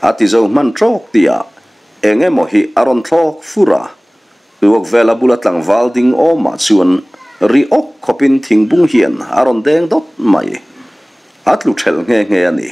Ati zo man trok tia enge mo hi aron thlok fura. Tuak vela bulat lang valding o ma chuan, ri ok khopin thingbung hian aron deng dot mai. Atlu thel nge nge ani.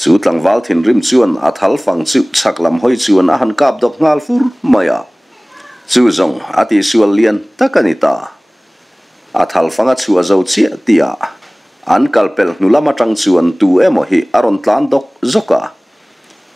Chu tlang wal thin rim chuan a thal fang chu chak lam hoi chuan a han kap dok ngal fur maya. Chu zong, ati sual lian takanita a thal fanga chu a zo chia tia. An kalpel nulama tang chuan tu emo hi aron tlan dok zoka.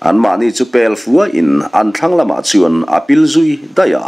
An mani chu pel fua in an thang lama chuan apil zui daya.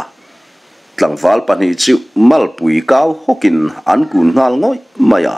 Tlangwal pani chu malpui kau hokin an kun ngal ngoi maya.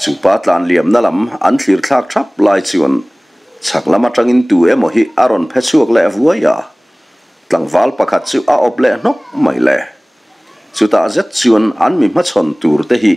Chu pa tlan liam nalam an thlir thlak thap lai chuan. Chak lama tangin tu emo hi aron phe chuak le vuaya. Tlangwal pakhat chu a op le nok mai le chu ta zet chuan an mi ma chon tur te hi.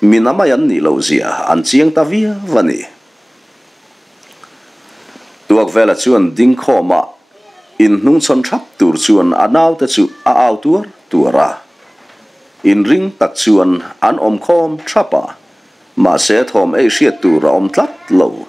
Minama yan ni lo zia an à, chiang ta via vani tuak vela chuan ding khoma in nung chon thap tur chuan anaw te chu a aw tur tura in ring tak chuan an om khom thapa à. mà sẽ thòm ấy sẽ tu ra om tắt lâu.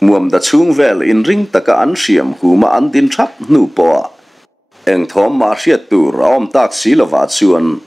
Muam đã chung về in ring ta cả ăn xiêm hù mà ăn tin thắp nụ bò taka an siam hu ma an din thap nu po eng thom ma siết tu ra om tak si lova chuan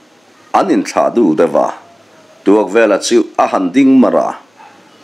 an in thla du dewa tuak vela chu a han ding mara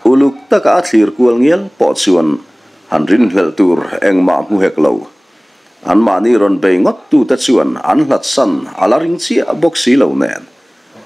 huluk taka a thlir kual ngel po chuan, han rin hlel tur eng ma mu hek lo. An ma ni ron be ngot tu tết chuan anh lát san ala ring chi a box si lo nen.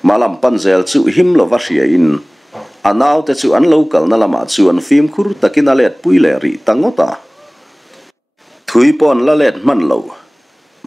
Malam pan zel chu him lo va ria in. Anaw te chu an local nà làm chuan, phim khur takin alet pui le ri tangota thui pon la let man lo.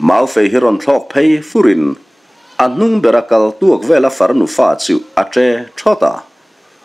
Malfei hir an tlog pei furin. An nun berakal tuok vela farnu faciu ace chota.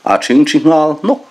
A ching chingal nok.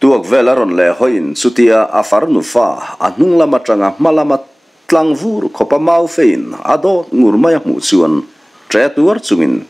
Tuok vela ron le hoin sutia a farnu fa an nun la machanga malamat tlang vur kopa malfein ado ngurmaya musuan. Tre tuar tsungin.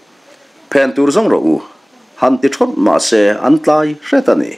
Pen tur zong ro u. Hanti chot ma se antlai shetani.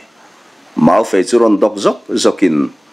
Malfei zuron dok zok zokin.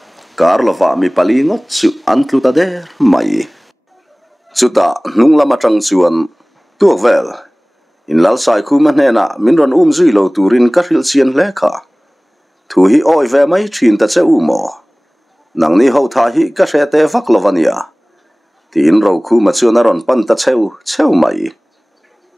Karlova mi pali ngot chu an tluta der mai chuta nung lama tang chuan tuak vel in lal sai khu ma hna min ron um zui lo turin ka hril chian le kha. thu hi oi ve mai thin ta che u mo nang ni ho tha hi ka hre te vak lovania Ti in ro khu ma chu na ron pan ta cheu cheu mai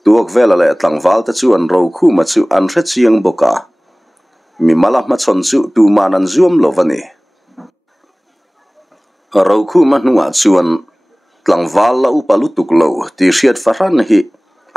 tuak vela le tlang wal ta chuan ro khu ma chu an re chiang boka mi mala ma chon chu tu manan zuam lovani. เราคู่มันหัวชวนหลังวาลลาอุปลุตุกเลวที่เชียดฟรันฮิ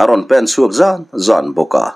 อารอนเป็นสวบจานจานบกา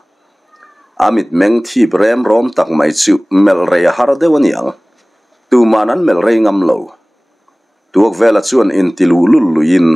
อามิดเมงที่เบรมรอมตักไม่ชิวเมลเรียฮาร์เดวันยังตูมานั้นเมลเรียงำเลวตัวเวลาชวนอินติลูลุลุยิน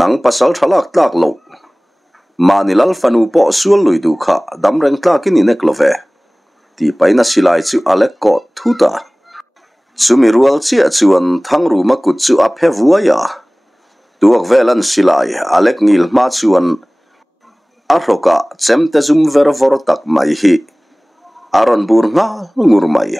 นังภาษลทลักตักเลวมานิลัลฟันูปอสวลุยดูขะดำเร่งตักินอินเอกลเวที่ไปนัสิลายชิอเล็กก็ทุตา chu mi rual chia chuan thangru ma kut chu a phe vuaya tuak velan silai alek ngil ma chuan a hroka chemte zum ver vor tak mai hi. Aron bur nga ngur mai.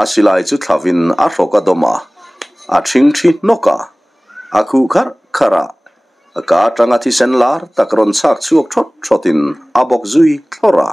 A silai chu thlawin a hroka doma. A thing thi noka. A khu khar khara a ka tanga thi sen lar takron chak chuak thot thotin a bok zui thlora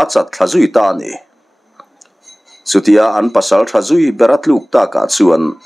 a chat thla ta ni chutia an pasal thazui beratluk ta ka chuan.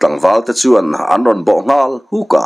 Tlangwal te chuan an ron bo ngal huka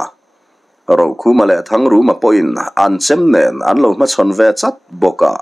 ro khuma le thang ma poin an chem an lo ma chon ve chat boka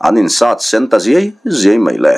an in sat sen ta zai zai mai le.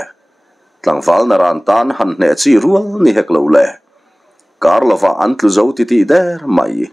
Tlangwal na ran tan han ne chi rual ni hek lo le. Karlova an tlu zo ti ti der mai.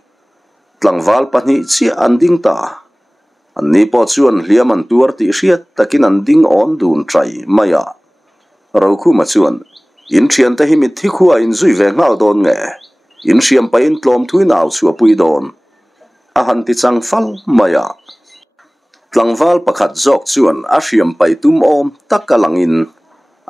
Tlangwal pani chi an ding ta. An ni po chuan hliam an tur ti hriat takin an ding on dun trai maya เราคู่มาชวนอินเชียนแต่หิมิที่คัวอินซุยเวงเอาโดนเงอินเชียมไปอินตลอมทุยนาวสัวปุยโดนอาหันติจังฟัลมายาหลังฟัลประคัดจอกชวนอาเชียมไปตุ้มอมตักกะลังอิน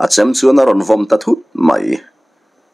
อาเจมชวนอรอนวมตัดทุดไม่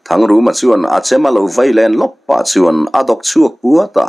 ทั้งรู้มาชวนอาเจมาเลวไวเลนลบป่าชวนอาดอกชวกปัวตา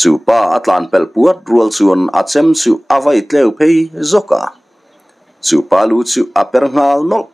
สุป้าอัตลานเปลปวดรัวชวนอาเจมสูอาไวเตลเพยจอกา chu a per ngal nol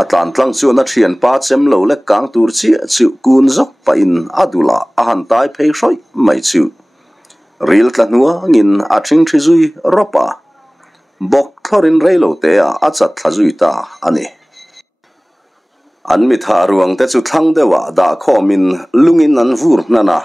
atlan tlang chu na thian pa chem lo le kang tur chi chu kun zok pa in adula a han tai phei roi mai chu ril tla nuwa ngin a thing thi zui ropa bok thorin reilo te a achat thla zui ta ani an mi tha ruang te chu thlang dewa da khomin lungin an vur nana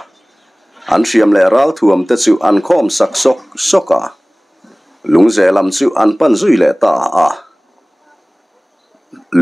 an siam le ral thuam te chu an khom sak sok soka ลุงเจลำซิวอันปันซุยเลตาอะ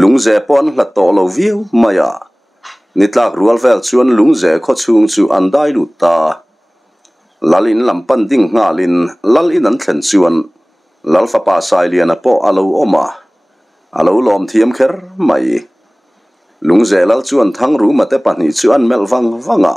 ลุงเจปอนหลัดโตเลวิวมายานิตลากรัวเฟลชวนลุงเจขอดชุงซิวอันได้ดูตาลลินลำปันดิ่งงาลินลลินนั้นเข็นชวนลลฟปาไซเลียนปออาลูออมาอาลูลอมเทียมเคอร์ไม่ลุงเจลลชวนทั้งรู้มาแต่ปันนี้ชวนเมลฟังฟังอะ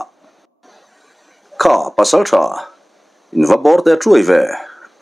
ข้าภาษาชาอินวบอร์เตช่วยเว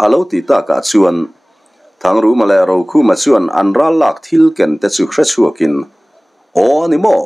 alo ti ta ka chuan. Thang ru mala ro khu ma chuan an ra lak thil ken te chu khra chuakin o ni mo.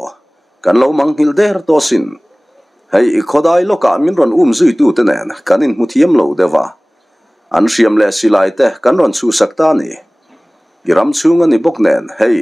Kan lo mang hil der to sin. Hei i khodai lo ka min ron um zui tu te nen. Kanin mu thiam lo dewa an siam le silai te kan ron chu sakta ni. Giram chunga ni bok nen. Hei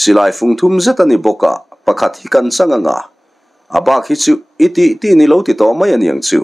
silai phung thum zeta ni boka pakhat hi kan sanga nga. Aba hi chu iti ti ni lo ti to mai an yang chu.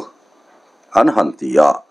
An han ti ya.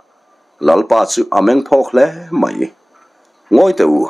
Lalpa chu ameng phok le mai ngoi teu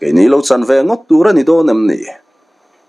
ke ni lo chan ve ngot tu ra ni do nem ni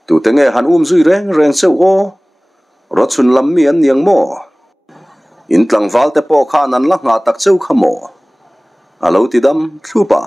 tu te nge han um zui reng reng seu o ro chun lam mi an niang mo in tlang wal te po kha nan la nga tak cheu khamo alo ti dam thupa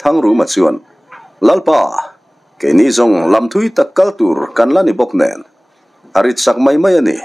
thang ru ma chuan lalpa ke ni zong lam thui tak kal tur kan la ni bok nen arit sak mai mai ani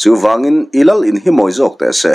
chu wangin ilal in hi moi jok te se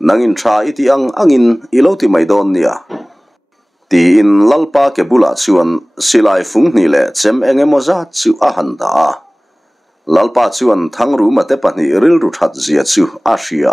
nangin tha iti ang angin ilo ti maidon nia ti in lalpa ke bula chuan silai fung ni le chem engemaw za chu a han da. Lalpa chuan thangru mate pahni ril ru that zia chu a hria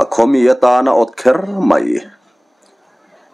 a khomi ata na otkher mai.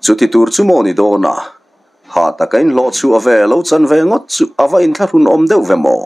Chuti tur chu mo ni do na. Ha takain lo chu ave lo chan ve ngot chu ava in tharun om deuh ve mo.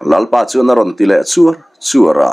Lalpa chuan a ron tile chuar chuara.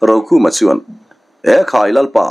Roku ma chuan เอ๋ขายลัลป่า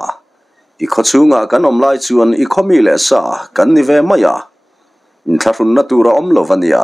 อีขชูงากันอมไล่ชวนอีขมีเลสากันนิเวมายาอินทรุนนัตูระอมลวันยา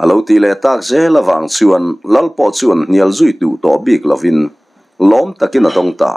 อาลูตีเลตักเจลวังชวนลัลป่อชวนเนียลจุยตูตอบิกลวินล้อมตะกินตรงตา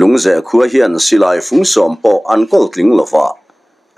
ลุงเจขัวเฮียนสิไลฟุงสอมป่ออันกอลทิงลวะ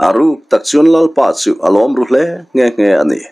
อารูตักชวนลัลป่าชุอาอมรุ่งเล่เงเงอันนี้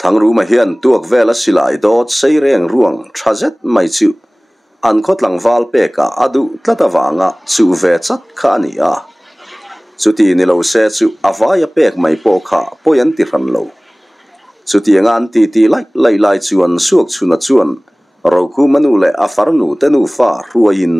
ทั้งรู้มาเหียนตัวเวลสิลายดอดใส่เรียงร่วงทราเจ็ดไม่ชิ an khot lang wal pe ka adu tlata wanga chu ve chat kha ani a chu ti ni lo se chu awaya pek mai po kha po yan ti ran lo chu ti ngan ti ti lai lai lai chuan suak chuna chuan ro khu manu le afar nu te nu fa ruain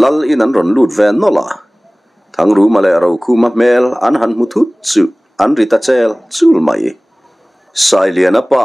lal in an ron lut ve nola thang ru ma le ro khu ma mel an han mu thut chu an rita chel chul mai sai lian pa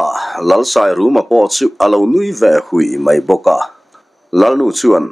lal sai ru ma po chu alo nui ve hui mai boka lal nu chuan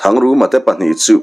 thang ru ma te pani chu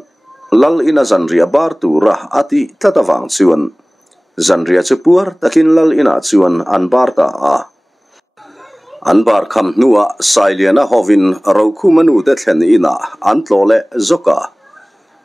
lal ina zanria bar tu ra ati tatawang chuan zanria chu puar takin lal ina chuan an bar ta a an bar kham nuwa sailiana hovin ro khu manu te thlen ina an tlole zoka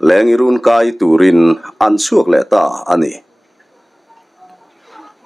lengirun kai turin an chuak le ta ani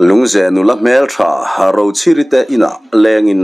lungze nu la mel tha ro chirite ina lengin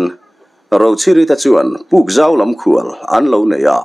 ro chirite chuan, puk zau lam khual, an lo ne ya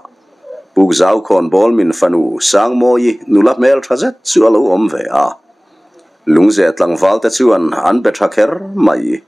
buk zau khon bol min fanu sang moi nula mel thazet chu alo om ve a. Lungze tlang wal te chuan, an be thakher mai.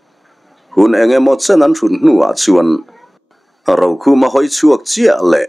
Hun enge mo chen an thun nu a chuan. Ro khu ma hoi chuak chia le.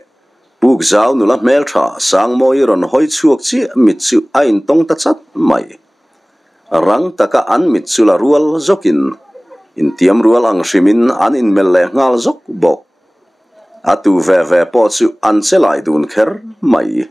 Buk zau nula mel tha, sang moi ron hoi chuak chi mit chu ain tong ta chat mai. Rang taka an mit chu la rual zokin in tiam rual ang shimin an in mel le ngal zok bok atu ve ve po chu an che lai dun kher mai.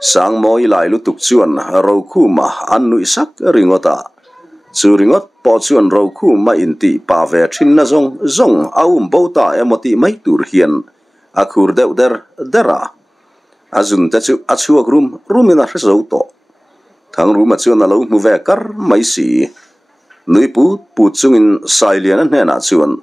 Sang moi lai lu tuk chuan ro khu ma an nui sak ringota. Chu ringot po chuan ro khu ma in ti pa ve thin na zong zong aum bota emoti mai tur hian. A deuh der, dera. Azun te chu a chuak rum rumina hrezo to. Thang ruma chuan alo mu ve kar mai si nui pu pu chungin sailian an hena chuan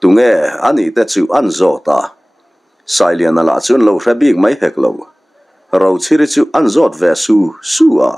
tunge ani te chu an zo ta sai lian la chun lo hrabi mai hek lo ro chiri chu an zot ve su su a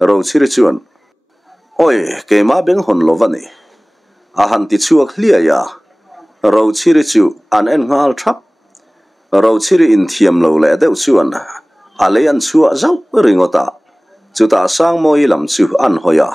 ro chiri chuan oi ke ma beng hon lo vani a han ti chuak hlia ya ro chiri chu an en ngal thap ro chiri in thiam lo le deuh chuan a à le an chua zau ringota chu ta sang moi lam chu an hoya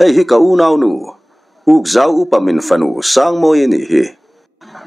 hei, hi ka u nau nu. Uk zau pamin fanu sang moi ni hi.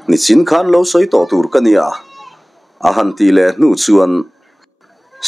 Ni chin khan lo soi to tur kania a. Han ti le nu chuan.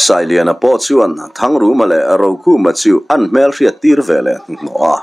Sai lian a po chuan. Thang ru ma le ro khu ma chu an mel ria tir vele no a.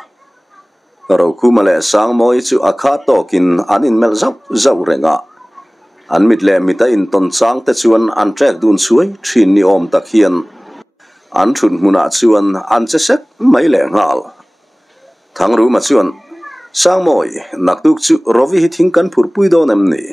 Ro khu ma le sang moi chu a kha to kin an in mel zau zau renga. An mit le mita in ton chang te chuan an trek dun suai thin ni om tak hian. An thun hmuna chuan an che sek mai le ngal thang ru ma chuan sang moi nak tuk chu rovi hi thing kan phur pui do nam ni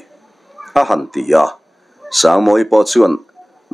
a han ti ya à. sang moi po chuan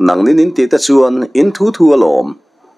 nang ni nin ti ta chuan in thu thu alom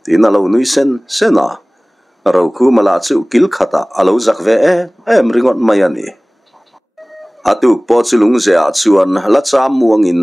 tin alo nui sen sena à. ro khu mala chu kil khata alo à zak ve e em ringot mai ani atuk po chu lung ze a chuan la cham muang in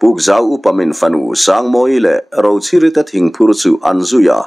puk zau upamin fanu sang moi le ro chiri ta thing phur chu an anzuya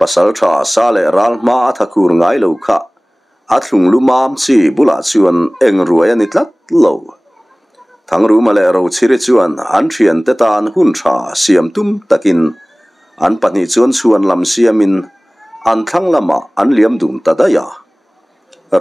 pasal tha sa le ral ma athakur ngai lo kha a thlung lu mam chi bula chuan eng ruai ani tlat lo thang ru ma le ro chiri chuan an thian te tan hun tha siam tum takin an pahnih chuan chuan lam siamin an thlang lama an liam dum ta da ya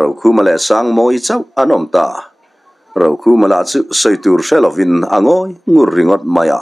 ro khu ma le sang moi chau anom ta ro khu ma la chu seitur shelovin angoi ngur ringot maya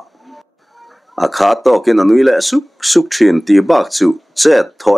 à khá to cái nó nuôi le suk suk thin ti bak chu chet tho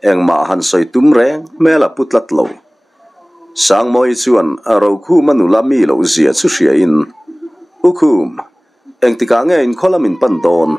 em mà hắn soi tum reng put lát lô sáng mai chuan à ro khu manu làm mi lâu zia chu xia in. Ukum em tì cả nghe in kholamin pan don.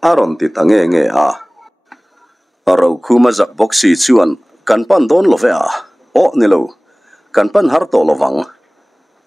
Aron ti tange nghe à à ro khu ma zak boxi chuan kan pan don lo ve à ô nè lâu kan pan har to lo vắng,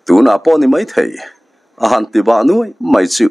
tu na po ni mai thei. A han ti ba nuôi mai chịu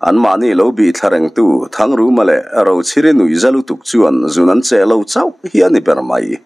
an mani lo bi thareng tu, thang ru male ro chire nui zalu tuk chuan zunan che lo chau hiani ber mai.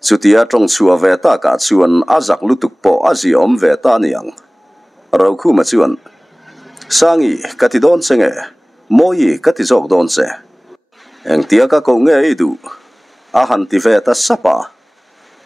Chutia trong chua ve ta ka chuan azak lutuk po azi om ve ta niang ro khu ma chuan sangi kati don chenge moi kati jok don che. Eng tia ka ko nge i du. A han ti ve ta sapa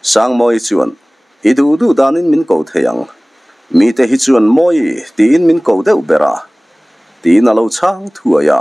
sang moi chuan, i du du danin min ko theyang mi te hi chuan moi, ti in min ko deuh bera ti na lo chang thua ya.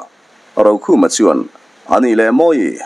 Ro khu ma chuan ani le moi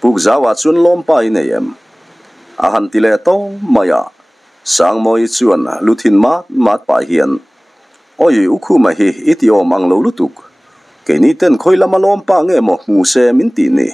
puk zawa chuan lom pa i nei em. A han ti le to maya sang moi chuan luthin mat mat pa hian oi u khu ma hi itio mang lo lutuk ke ni ten khoi lama lom pa nge mo mu se min ti ni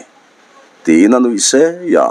ti na nui se ya.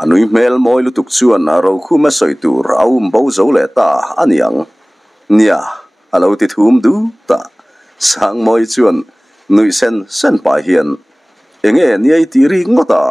Anui mel moi lutuk chuan a ro khu ma soi tur aum bo zo le ta aniang nia alo ti thum du ta. Sang moi chuan nui sen sen pa hian enge ni ai ti ri ngota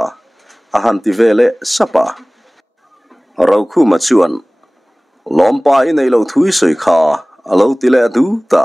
a han ti vele sapa rau khu ma chuan lom pa i nei lo thui soi kha alo ti le du ta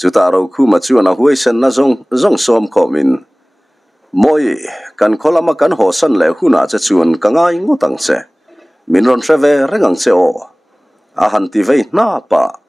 chu ta rau khu ma chuan a huai sen na zong zong som ko min moi kan kholama kan ho san le huna cha chuan ka ngai ngotang che min ron treve rengang che o a han ti vei na pa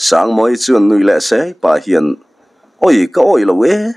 sáng mỗi chuyện nuôi lệ sẽ bà hiền ôi có ôi là quê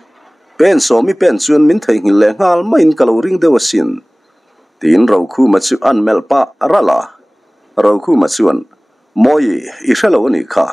bên số mi bên chuyện mình thấy hình lệ ngal mà in kalau ring đều xin tin rau khu mà chuyện ăn mel pa ra là rau khu mà chuyện mỗi ít sẽ lâu này cả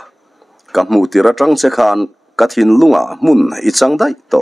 cả mù tira trăng sẽ khan cả thiên lung à mun ít sáng đấy to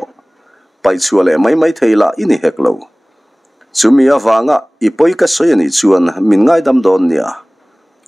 bài chùa lệ mấy mấy thấy là in hẹt lâu chúng mi vàng à ipoi cái soi này chuyện mình ngay đam đồn nha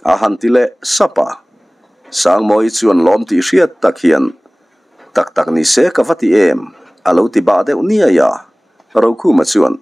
à hẳn tile sapa sang moi chuan lom ti hriat tak hian tak tak ni se ka vati em alo ti ba de unia ya ro khu ma chuan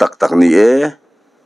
tak tak ni e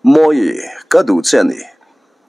moi ka du cheni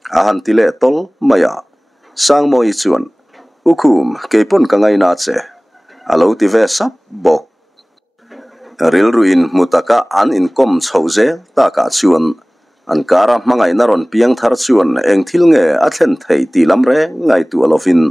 a han ti le tol maya sang moi chuan ukhum ke pon ka ngai na che alo ti ve sap bok ril ruin mutaka an in kom chhoze ta ka chuan an kara mangai naron piang thar chuan eng thil nge a thlen thei ti lam re ngai tu alofin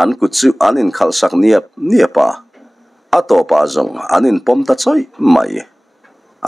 an ku chu an in khal sak niap niapa a to pa zong an in pom ta choi mai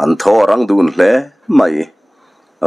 an tho rang dun hle mai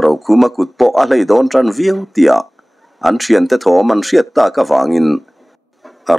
ro kuma kut po a hlei don tran viu tia an thian te tho man hriat ta ka wangin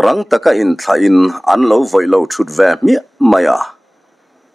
rang taka in thla in an lo voi lo thut ve mi maya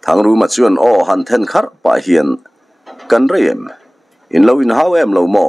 thang ru ma chuan o han then khar pa hian kan rem in lo in hau em lo mo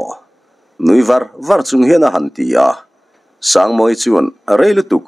nui var var chung hian a han tia sang moi chuan reilu tuk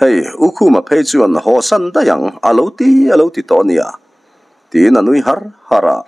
hei ukhuma phei chuan ho san da yang alo ti alo ti to nia ti na nui har hara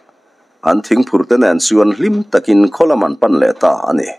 an thing phur te nen chuan hlim takin kholaman pan le ta ani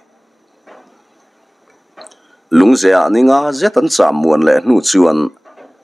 lungze aninga zetan cham muan le nu chuan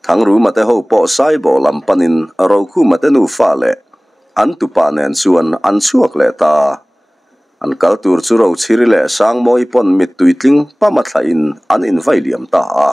thang ru mate ho po sai bo lam panin ro khu mate nu fa le an tu pa nen chuan an chuak le ta an kal tur chu ro chiri le sang moi pon mit tuitling pa ma thla in an in vai liam ta a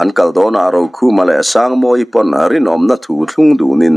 an kal dona ro khu ma le sang moi pon rin om na thu thlung du nin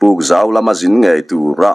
puk zau lama zin nge tu ra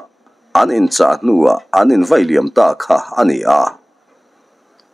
an in cha nuwa an in vai liam ta kha ani a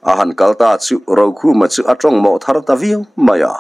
a han kal ta chu ro khu ma chu atong mo thar ta viu maya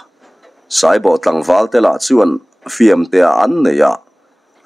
sai bo tlang wal te la chuan fiam te an ne ya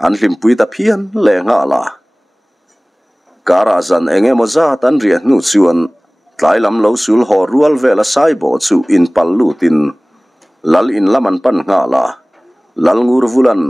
an hlim pui ta phian le nga la kara zan enge mo za tan ria nu chuan tlai lam lo sul ho rual vela sai bo chu in pallu tin. Lal in laman pan nga la. Lal ngur vulan.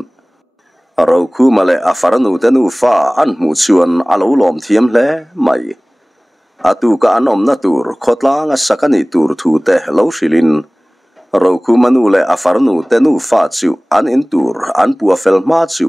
Ro khu male a faranu te nu fa an mu chuan alo lom thiam hle mai. Atu ka anom na tur khotla nga sakani tur thu te lo shilin. Ro khu manu le afarnu te nu fa chu an in tur, an pu fel ma chu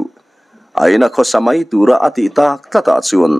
aina kho samai tura ati tak tata chuan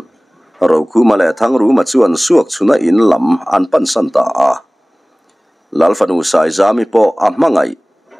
ro khu ma le thang ru ma chuan suak chuna in lam an pan san ta a lalfanu sai zami po à amangai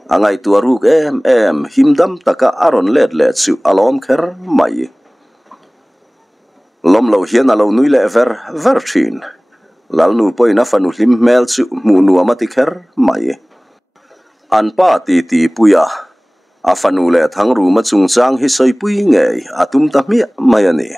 angai à tua ruk em em himdam taka aron à let le chu alom kher mai lom lo hian alo nui le ver ver chin, lal nu poi na fanu hlim mel chu mu nu amati kher mai an pa ti ti puya a fanu le thang ru ma chung chang hi soi pui nge atum ta mi mai ani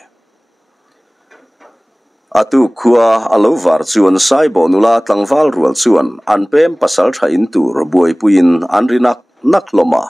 atu khua alo var chuan sai bo nula tlangwal rual chuan. An pem pasal tha in tur buai puin an rinak nak loma.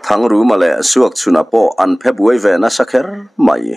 Thang ru ma le suak chuna po an phe buai ve na sakher mai.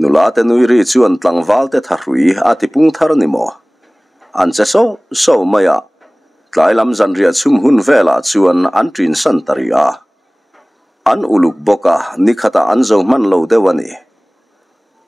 Nula te nui ri chuan tlangwal te tharui ati pung thar ni mo. An che so so maya tlai lam zan ria chum hun vela chuan an trin san taria an uluk boka nikhata an zo man lo dewani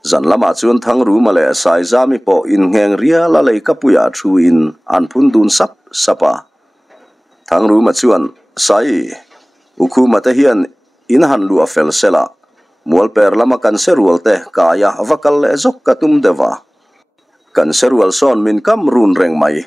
zan lama chuan thang ru ma le sai zami po in ngeng ria la lei kapuya thu in an phun dun sap sapa. Thang ru ma chuan sai ukhu mata hian in han lu a fel sela. Mual per lama kan serual te kaya vakal le zok katum dewa kan serual son min kam run reng mai.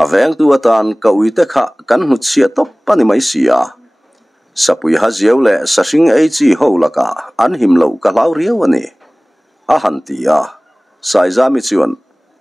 Aveng tu atan ka uite kha kan hut sia top pani mai sia. Sapui ha ziau le sasing ei chi ho laka an him lo ka lau riau ani a han ti a sai za mi chuan.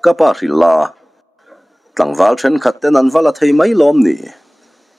Kapa pa tlangwal then khat ten an vala thei mai lom ni.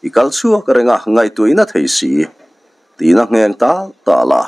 Ikal chu ka renga ngai tuina thei si. Tina ngeng ta ta la.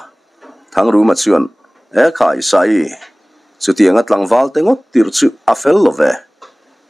Thang ru ma chuan. E khai sai. Chu tianga tlangwal te ngot tir chu a fel love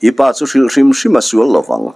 ipa chu hril hrim hrim a sual lovang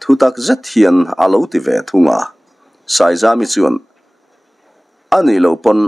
thu tak zet hian alo ti ve thunga. Sai za mi chuan. Ani lo pon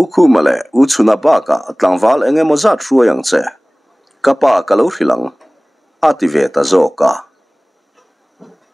uku male uchuna ba ka tlangwal enge moza thruwa yang che kapa kalau hilang ative ta zoka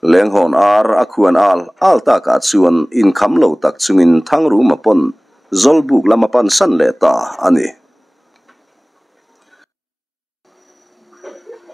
lenghon ar akhuan al alta ka chuan in kham lo tak chungin thangru mapon zolbuk lamapan san le ta ani.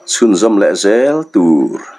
Chunzom le zel tur